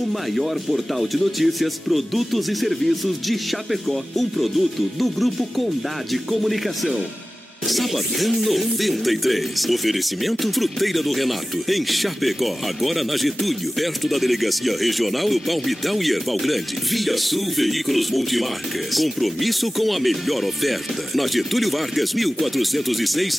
o maior portal de notícias, produtos e serviços de Chapecó. Um produto do Grupo Condade Comunicação. Sabadão 93. Oferecimento Fruteira do Renato, em Chapecó. Agora na Getúlio, perto da Delegacia Regional do Palmital e Erval Grande. Via Sul Veículos Multimarcas. Compromisso com a melhor oferta. Na Getúlio Vargas, 1406,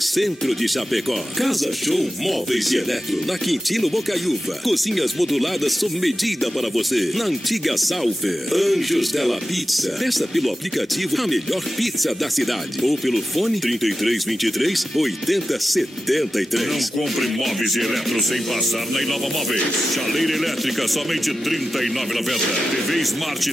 Centro de Chapecó. Casa Show Móveis e Eletro. Na Quintino Bocaiúva. Cozinhas moduladas sob medida para você. Na antiga Salver. Anjos Della Pizza. Peça pelo aplicativo a melhor pizza da cidade. Ou pelo fone 3323 8073. Não compre móveis e eletro sem passar na Inova Móveis. Chaleira elétrica, somente R$ 39,90. TV Smart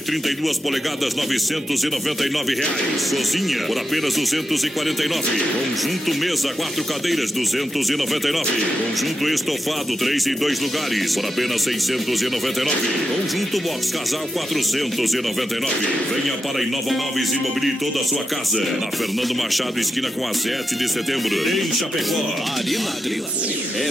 32 polegadas, 999 reais. Cozinha por apenas 249. Conjunto mesa, quatro cadeiras, 299. Conjunto estofado, três e dois lugares, por apenas 699. Conjunto box casal, 499. Venha para Inova Móveis e mobile toda a sua casa. Na Fernando Machado, esquina com a 7 de setembro, em Chapecó. Arena Trevo é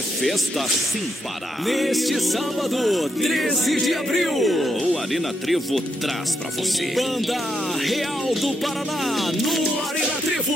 festa sem parar. Neste sábado, 13 de abril, o Arena Trevo traz pra você Banda Real do Paraná no Arena Trevo.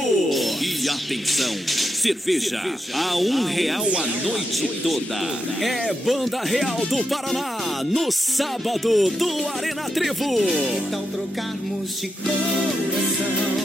E atenção, cerveja a um real a noite toda. É Banda Real do Paraná no sábado do Arena Trevo. Então trocarmos de coração.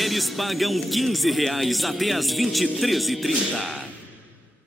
Mulheres pagam 15 reais até as 23h30.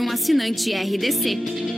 um assinante RDC.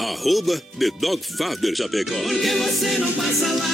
Arroba The Dog Father Chapecó. Por que você não passa lá?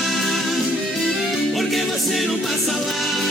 Por que você não passa lá?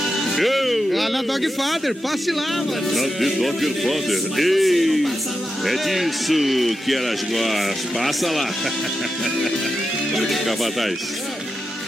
Lá na Dog Father, passe lá, mano. Na The Dogger Father. Ei, é disso que elas gostam. Passa lá. Capataz.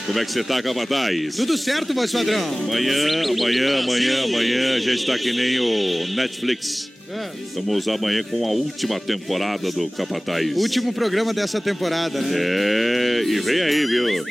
Como é que você tá, Capataz? Tudo certo, voz padrão. Amanhã, amanhã, amanhã, amanhã, a gente tá que nem o Netflix. É. Vamos amanhã com a última temporada do Capataz. Último programa dessa temporada, né? É, e vem aí, viu?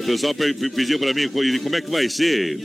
O pessoal pe- pe- pediu pra mim co- como é que vai ser.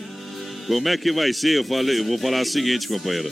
Como é que vai ser? Eu falei, eu vou falar o seguinte, companheiro.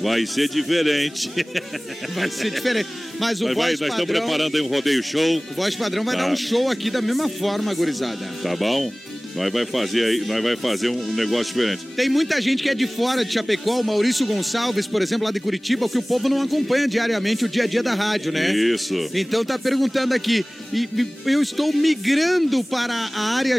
Vai ser diferente. Vai ser diferente. Mas o Mas vai, voz nós estamos padrão, preparando aí um rodeio show. o voz padrão vai Tá. dar um show aqui da mesma forma, gurizada. Tá bom? Nós vai fazer aí, nós vai fazer um negócio diferente. Tem muita gente que é de fora de Chapecó, o Maurício Gonçalves, por exemplo, lá de Curitiba, que o povo não acompanha diariamente o dia a dia da rádio, né? Isso. Então tá perguntando aqui, e eu estou migrando para a área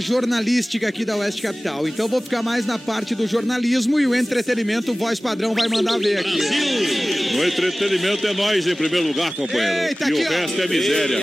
jornalística aqui da Oeste Capital. Então vou ficar mais na parte do jornalismo e o entretenimento, o voz padrão vai mandar ver aqui. No entretenimento é nós em primeiro lugar, companheiro. Eita, e o aqui, ó. resto é miséria.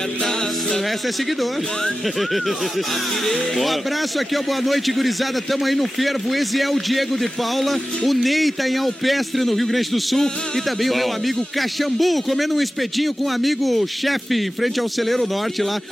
O resto é seguidor. Um abraço aqui, ó, boa noite, gurizada. Tamo aí no fervo. Esse é o Diego de Paula. O Ney tá em Alpestre, no Rio Grande do Sul. E também o Bom. meu amigo Caxambu, comendo um espetinho com um amigo chefe em frente ao Celeiro Norte lá.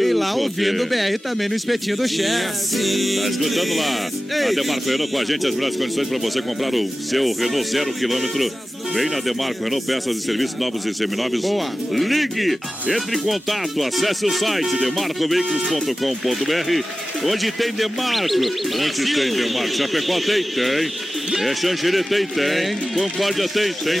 e lá ouvindo o BR também no espetinho do chefe. Tá escutando lá. A Demarco Renault com a gente, as melhores condições para você comprar o seu Renault zero quilômetro. Vem na Demarco Renault, peças e serviços novos e seminovos. Boa. Ligue, entre em contato, acesse o site demarcoveículos.com.br. Onde tem Demarco? Onde tem Demarco? Chapecó tem? Tem. É Xanxerê tem? Tem. Concórdia tem? Tem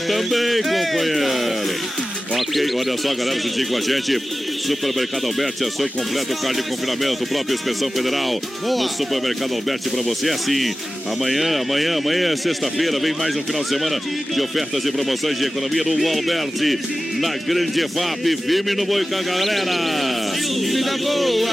também, companheiro. Ok, olha só, galera, juntinho com a gente. Supermercado Alberti, açougue completo, carne de confinamento, própria inspeção federal. Boa. No Supermercado Alberti pra você é assim. Amanhã, amanhã, amanhã é sexta-feira, vem mais um final de semana de ofertas e promoções de economia no Alberti, na Grande EFAP. Firme no boi com a galera.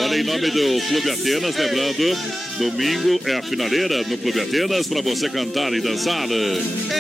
Olha, em nome do Clube Atenas, lembrando, domingo é a finaleira no Clube Atenas pra você cantar e dançar.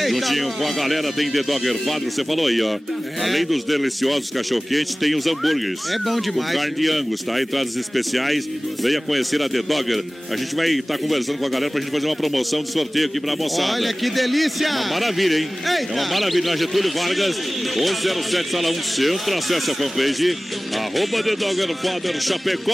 Juntinho com a galera tem The Dogger Father, você falou aí, ó. Além dos deliciosos cachorro-quentes, tem os hambúrgueres. É bom demais. Com carne de angus, tá? Entradas especiais. Venha conhecer a The Dogger. A gente vai estar conversando com a galera pra gente fazer uma promoção de sorteio aqui pra moçada. Olha que delícia. Uma maravilha, hein? Eita. É uma maravilha. Na Getúlio Vargas, 1107, sala 1 Centro. Acesse a fanpage, arroba The Dogger Father Chapecó.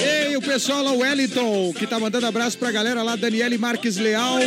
Ei, o pessoal lá, o Wellington, que tá mandando abraço pra galera lá, Daniele Marques Leal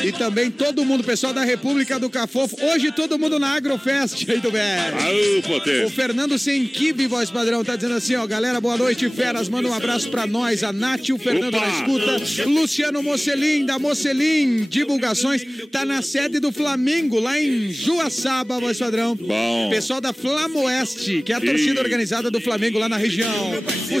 e também todo mundo, pessoal da República do Cafofo. Hoje todo mundo na Agrofest aí do BR. Aô. O Fernando Senquibe, voz padrão, tá dizendo assim, ó, galera, boa noite, feras, manda um abraço pra nós, a Nath, o Fernando Opa! na escuta, Luciano Mocelin, da Mocelin Divulgações, tá na sede do Flamengo, lá em Juaçaba, voz padrão. Bom. Pessoal da Flamoeste, que é a torcida Ih. organizada do Flamengo lá na região. O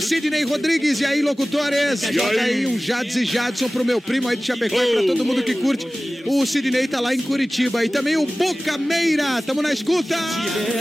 Sidney Rodrigues, e aí, locutores? E Joga aí? aí um Jades e Jadson pro meu primo aí de Chapecó e pra todo mundo que curte. O Sidney tá lá em Curitiba. E também o Boca Meira, tamo na escuta.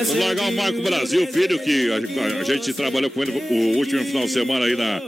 Vamos largar o Marco Brasil, filho, que a, a gente trabalhou com ele o último final de semana aí na,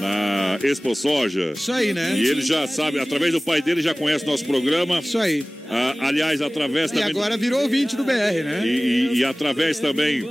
na Expo Soja. Isso aí, né? E ele já sabe, através do pai dele, já conhece nosso programa. Isso aí. Ah, aliás, através E também. agora virou ouvinte do BR, né? E, e- e através também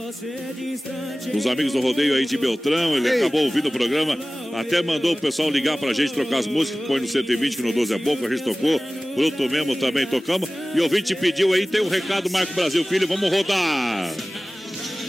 dos amigos do rodeio aí de Beltrão, ele Ei. acabou ouvindo o programa, até mandou o pessoal ligar pra gente, trocar as músicas, põe no 120, que no 12 é pouco, a gente tocou, Bruto mesmo também tocamos, e o ouvinte pediu aí, tem um recado, Marco Brasil Filho, vamos rodar!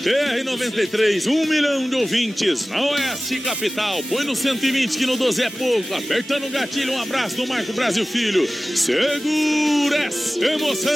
TR93, um milhão de ouvintes na Oeste Capital. Põe no 120 que no 12 é pouco. Apertando o gatilho, um abraço do Marco Brasil Filho. Segura essa emoção!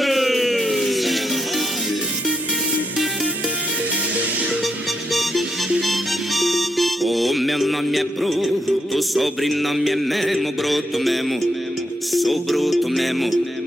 O meu nome é Bruto, sobrenome é Memo, Bruto mesmo. Sou bruto mesmo.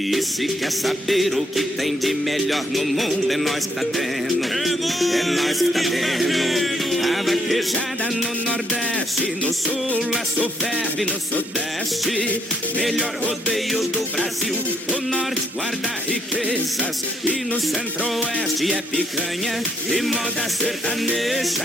E se quer saber o que tem de melhor no mundo, é nós que tá tendo. É nós que tá tendo. A vaquejada no Nordeste, no Sul, a sul ferve no Sudeste. Melhor rodeio do Brasil. O Norte guarda riquezas. E no Centro-Oeste é picanha e moda sertaneja.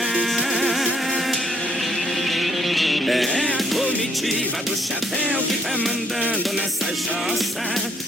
É a comitiva do chapéu que tá mandando nessa jossa.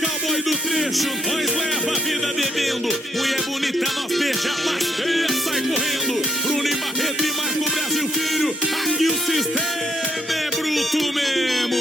cowboy do trecho, nós leva a vida bebendo. Mulher bonita, nós beija, mas feia sai correndo. Bruno e Barreto e Marco Brasil Filho, aqui o sistema é bruto mesmo.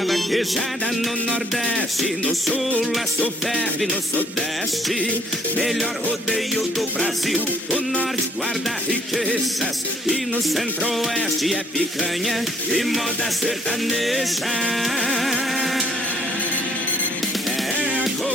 A vaquejada no Nordeste, no Sul, a sul ferve no Sudeste. Melhor rodeio do Brasil. O Norte guarda riquezas. E no Centro-Oeste é picanha e moda sertaneja.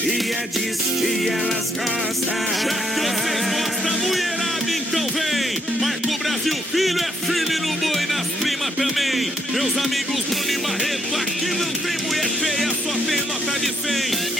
E é disso que elas gostam. Já que vocês gostam, mulherada, então vem. Marco Brasil Filho é firme no boi, nas primas também. Meus amigos Bruno e Barreto, aqui não tem mulher feia, só tem nota de 100.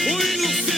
Põe no 120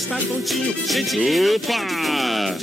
Estar prontinho. Gente, Opa!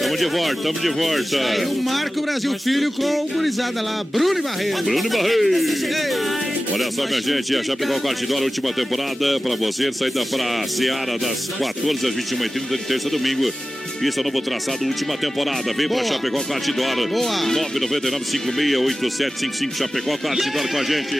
Tamo de volta, tamo de volta. Aí o Marco Brasil Filho com o gurizada lá, Bruno e Barreiro. Bruno e Barreiro. Olha só, minha gente, a Chapecó Cartidora, última temporada para você, saída para Seara das 14 às 21h30 de terça a domingo. Pista novo traçado, última temporada. Vem para Chapecó Cartidora. Boa. 999-56-8755 Chapecó Cartidora com a gente.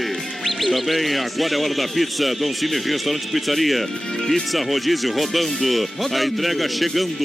Também agora é hora da pizza. Dom Cine Restaurante Pizzaria. Pizza rodízio rodando. A entrega chegando.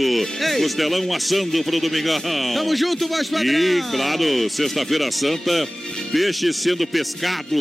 Costelão assando pro domingão. Tamo junto, padrão. E, claro, sexta-feira santa, peixe sendo pescado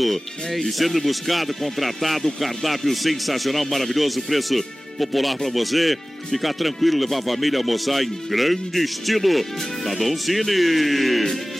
e sendo buscado, contratado, cardápio sensacional, maravilhoso, preço popular para você. Ficar tranquilo, levar a família a almoçar em grande estilo da Don Cine.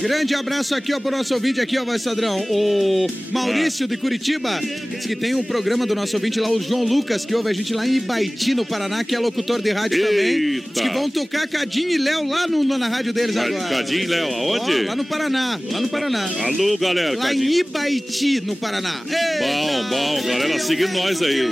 Grande abraço aqui, ó, pro nosso ouvinte aqui, ó, vai, Sadrão. O Maurício de Curitiba diz que tem um programa do nosso ouvinte lá, o João Lucas, que ouve a gente lá em Ibaiti, no Paraná, que é locutor de rádio também. Diz que vão tocar Cadinho e Léo lá no, na rádio deles Ca- agora. Cadinho e Léo, aonde? Ó, lá no Paraná, lá no Paraná. Alô, galera. Lá Cadinho. em Ibaiti, no Paraná. Bom, bom, galera seguindo nós aí.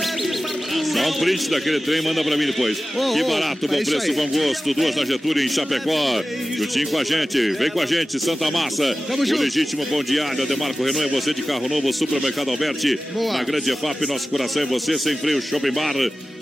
Dá um print daquele trem, manda pra mim depois. Ô, que barato, é bom isso preço, bom gosto. Duas na Getúlio em Chapecó. Juntinho com a gente. Vem com a gente, Santa Massa. Tamo o junto. legítimo pão diário. Demarco Renault é você de carro novo. Supermercado Alberti. Boa. Na grande EFAP, nosso coração é você. Sem freio, Shopping Bar.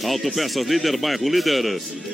Autopeças Líder, bairro Líder.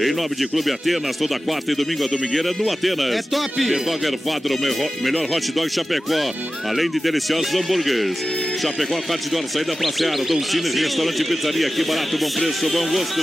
Em nome de Clube Atenas, toda quarta e domingo a domingueira no Atenas. É top. The Dogger Father, o melhor- hot dog Chapecó. Além de deliciosos hambúrgueres. Chapecó, Cartidor, saída pra Seara. Dom Cine, restaurante e pizzaria. Que barato, bom preço, bom gosto.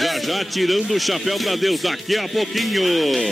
Já já tirando o chapéu pra Deus. Daqui a pouquinho.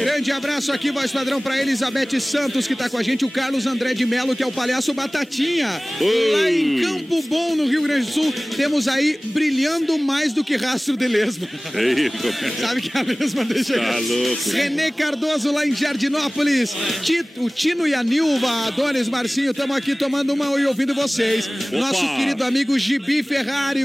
Grande abraço aqui, voz padrão, pra Elizabeth Santos, que tá com a gente, o Carlos André de Melo, que é o palhaço Batatinha. Lá em Campo Bom, no Rio Grande do Sul, temos aí brilhando mais do que rastro de lesma. Ei, é? Sabe que a lesma deixa. Tá louco. Renê Cardoso, lá em Jardinópolis. Tito, o Tino e a Nilva, Adonis Marcinho, estamos aqui tomando uma e ouvindo vocês. Nosso querido amigo Gibi Ferrari,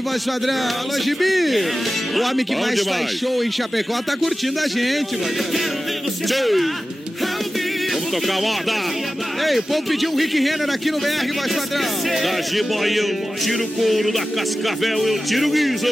voz padrão. Alô, Gibi! O homem que Bom mais demais. faz show em Chapecó tá curtindo a gente, voz Vamos tocar moda. Ei, o povo pediu um Rick Renner aqui no BR, voz padrão. Da jiboia eu tiro couro, da cascavel eu tiro guiso.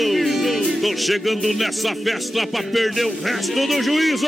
Tô chegando nessa festa pra perder o resto do juízo.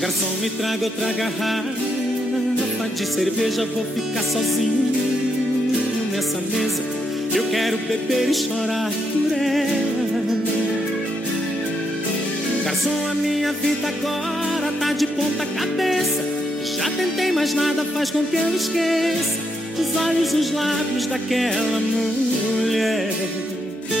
Garçom, me traga outra garrafa de cerveja. Vou ficar sozinho nessa mesa. Eu quero beber e chorar por ela. Garçom, a minha vida agora tá de ponta cabeça. Já tentei, mas nada faz com que eu esqueça os olhos, os lábios daquela mulher.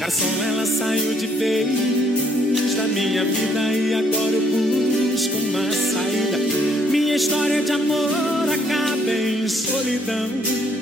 Garçom, ela saiu de vez da minha vida e agora eu busco uma saída. Minha história de amor acaba em solidão.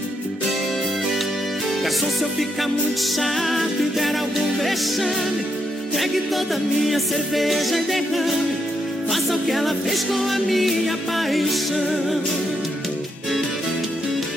Garçom, se eu ficar muito chato e der algum vexame, pegue toda a minha cerveja e derrame. Faça o que ela fez com a minha paixão.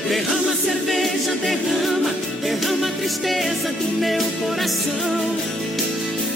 Derrama cerveja, derrama, derrama a tristeza do meu coração.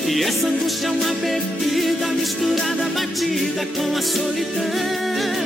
E essa angústia é uma bebida misturada, batida com a solidão.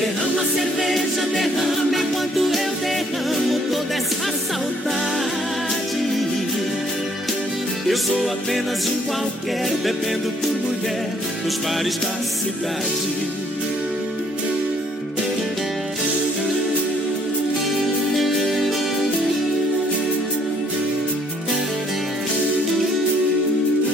Derrama cerveja, derrama enquanto eu derramo toda essa saudade. Eu sou apenas um qualquer, bebendo por mulher nos bares da cidade.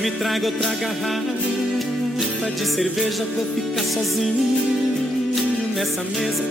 Me traga outra garrafa de cerveja. Vou ficar sozinho nessa mesa.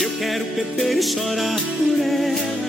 Eu quero beber e chorar por ela.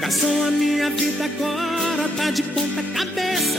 Garçom, a minha vida agora tá de ponta cabeça.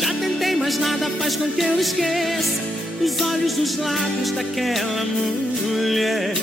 Já tentei, mas nada faz com que eu esqueça os olhos, os lábios daquela mulher.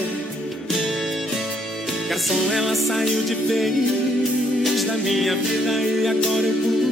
Garçom, ela saiu de vez da minha vida e agora eu.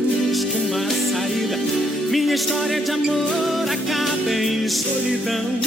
Minha história de amor acaba em solidão.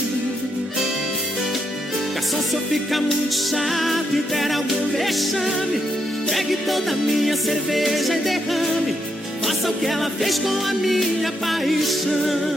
Garçom, se eu ficar muito chato e der algum vexame, pegue toda a minha cerveja e derrame. faça o que ela fez com a minha paixão.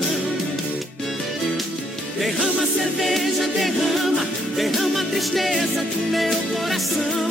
Derrama cerveja, derrama, derrama a tristeza do meu coração.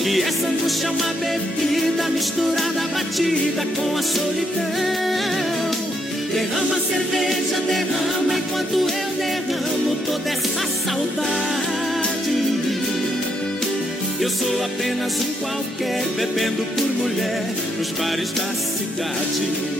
Que essa angústia é uma bebida misturada, batida com a solidão. Derrama cerveja, derrama enquanto eu derramo toda essa saudade. Eu sou apenas um qualquer, bebendo por mulher nos bares da cidade.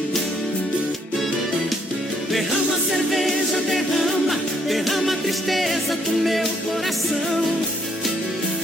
Derrama cerveja, derrama, derrama a tristeza do meu coração.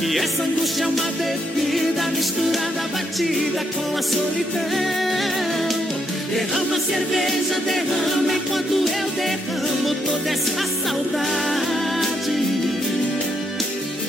Que essa angústia é uma bebida misturada, batida com a solidão. Derrama cerveja, derrama enquanto eu derramo toda essa saudade.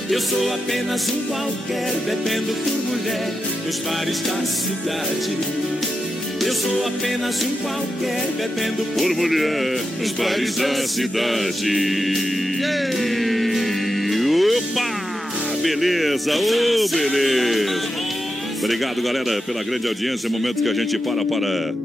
Eu sou apenas um qualquer, bebendo por mulher nos bares da cidade. Eu sou apenas um qualquer, bebendo por, Por mulher nos bares da cidade. Opa! Beleza, ô beleza. Obrigado, galera, pela grande audiência. Momento que a gente para para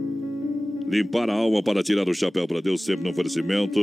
limpar a alma, para tirar o chapéu para Deus, sempre no oferecimento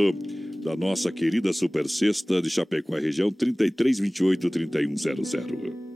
da nossa querida Super Sexta de Chapecó, região 3328 3100.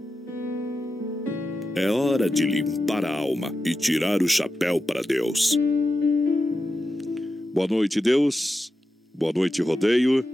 É hora de limpar a alma e tirar o chapéu para Deus. Boa noite, Deus. Boa noite, rodeio.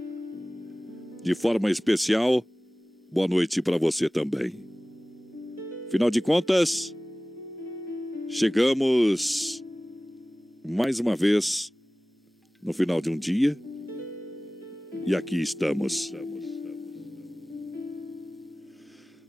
De forma especial, boa noite para você também. Final de contas, chegamos mais uma vez no final de um dia e aqui estamos.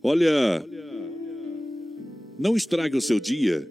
Olha, não estrague o seu dia,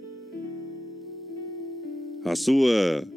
a sua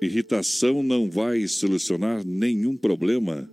irritação não vai solucionar nenhum problema.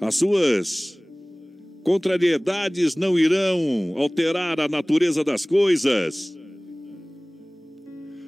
As suas contrariedades não irão alterar a natureza das coisas.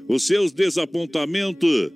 Os seus desapontamentos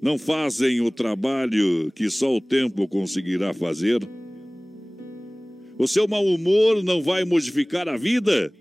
não fazem o trabalho que só o tempo conseguirá fazer. O seu mau humor não vai modificar a vida.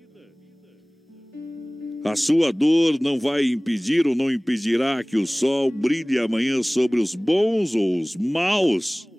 A sua dor não vai impedir ou não impedirá que o sol brilhe amanhã sobre os bons ou os maus.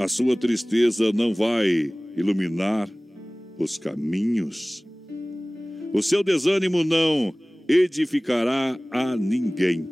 A sua tristeza não vai iluminar os caminhos. O seu desânimo não edificará a ninguém.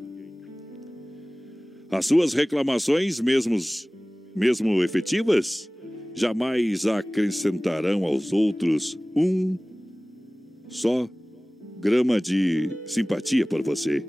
As suas reclamações, mesmo, mesmo efetivas, jamais acrescentarão aos outros um só grama de simpatia por você.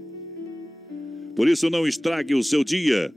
Por isso, não estrague o seu dia.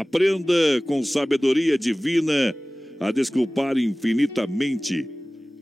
Aprenda com sabedoria divina a desculpar infinitamente,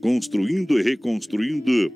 construindo e reconstruindo,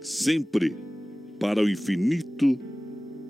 sempre para o infinito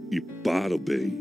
e para o bem.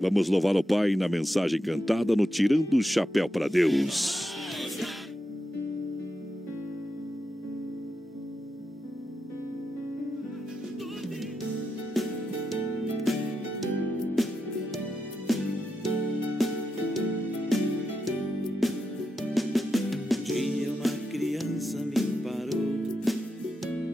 Vamos louvar o Pai na mensagem cantada no Tirando o Chapéu para Deus.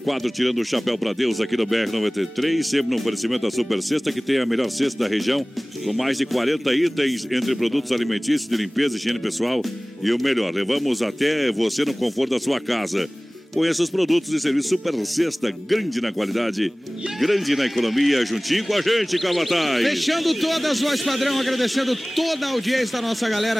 quadro Tirando o Chapéu para Deus aqui no BR-93, sempre no oferecimento da Super Sexta, que tem a melhor cesta da região, com mais de 40 itens entre produtos alimentícios, de limpeza, higiene pessoal e o melhor. Levamos até você no conforto da sua casa. Conheça os produtos e serviços Super Sexta, grande na qualidade, grande na economia, juntinho com a gente, Cavatai. Fechando todas, voz padrão, agradecendo toda a audiência da nossa galera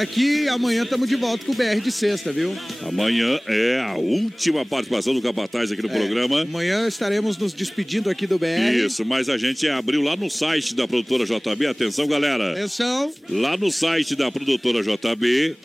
aqui. Amanhã estamos de volta com o BR de sexta, viu? Amanhã é a última participação do Capataz aqui no É, programa. Amanhã estaremos nos despedindo aqui do BR. Isso, mas a gente abriu lá no site da produtora JB. Atenção, galera. Atenção. Lá no site da produtora JB,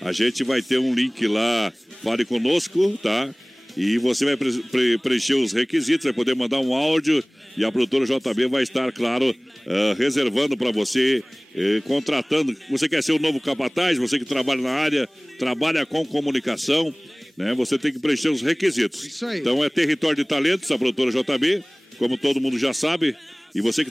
a gente vai ter um link lá. Fale conosco, tá? E você vai pre- pre- preencher os requisitos, vai poder mandar um áudio e a produtora JB vai estar, claro, ah, reservando para você, eh, contratando. Você quer ser o novo capataz? Você que trabalha na área, trabalha com comunicação, né? Você tem que preencher os requisitos. Isso aí. Então é território de talentos, a produtora JB, como todo mundo já sabe. E você que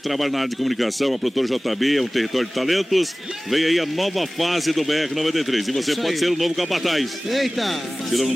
trabalha na área de comunicação, a produtora JB é um território de talentos. Vem aí a nova fase do BR-93. E você Isso pode aí. ser o novo capataz. Eita! Se não,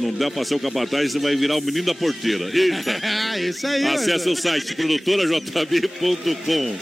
não der pra ser o capataz, você vai virar o menino da porteira. Eita! Ah, isso aí. Acesse o site produtorajb.com.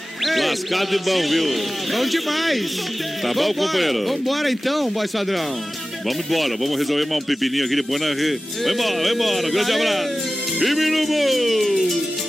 Lascado e bom, viu? Bom demais. Tá bom, companheiro? Vambora então, voz padrão. Vamos embora, vamos resolver mais um pepininho aqui depois na. Re... Vai embora, vai embora. Grande abraço. No mundo!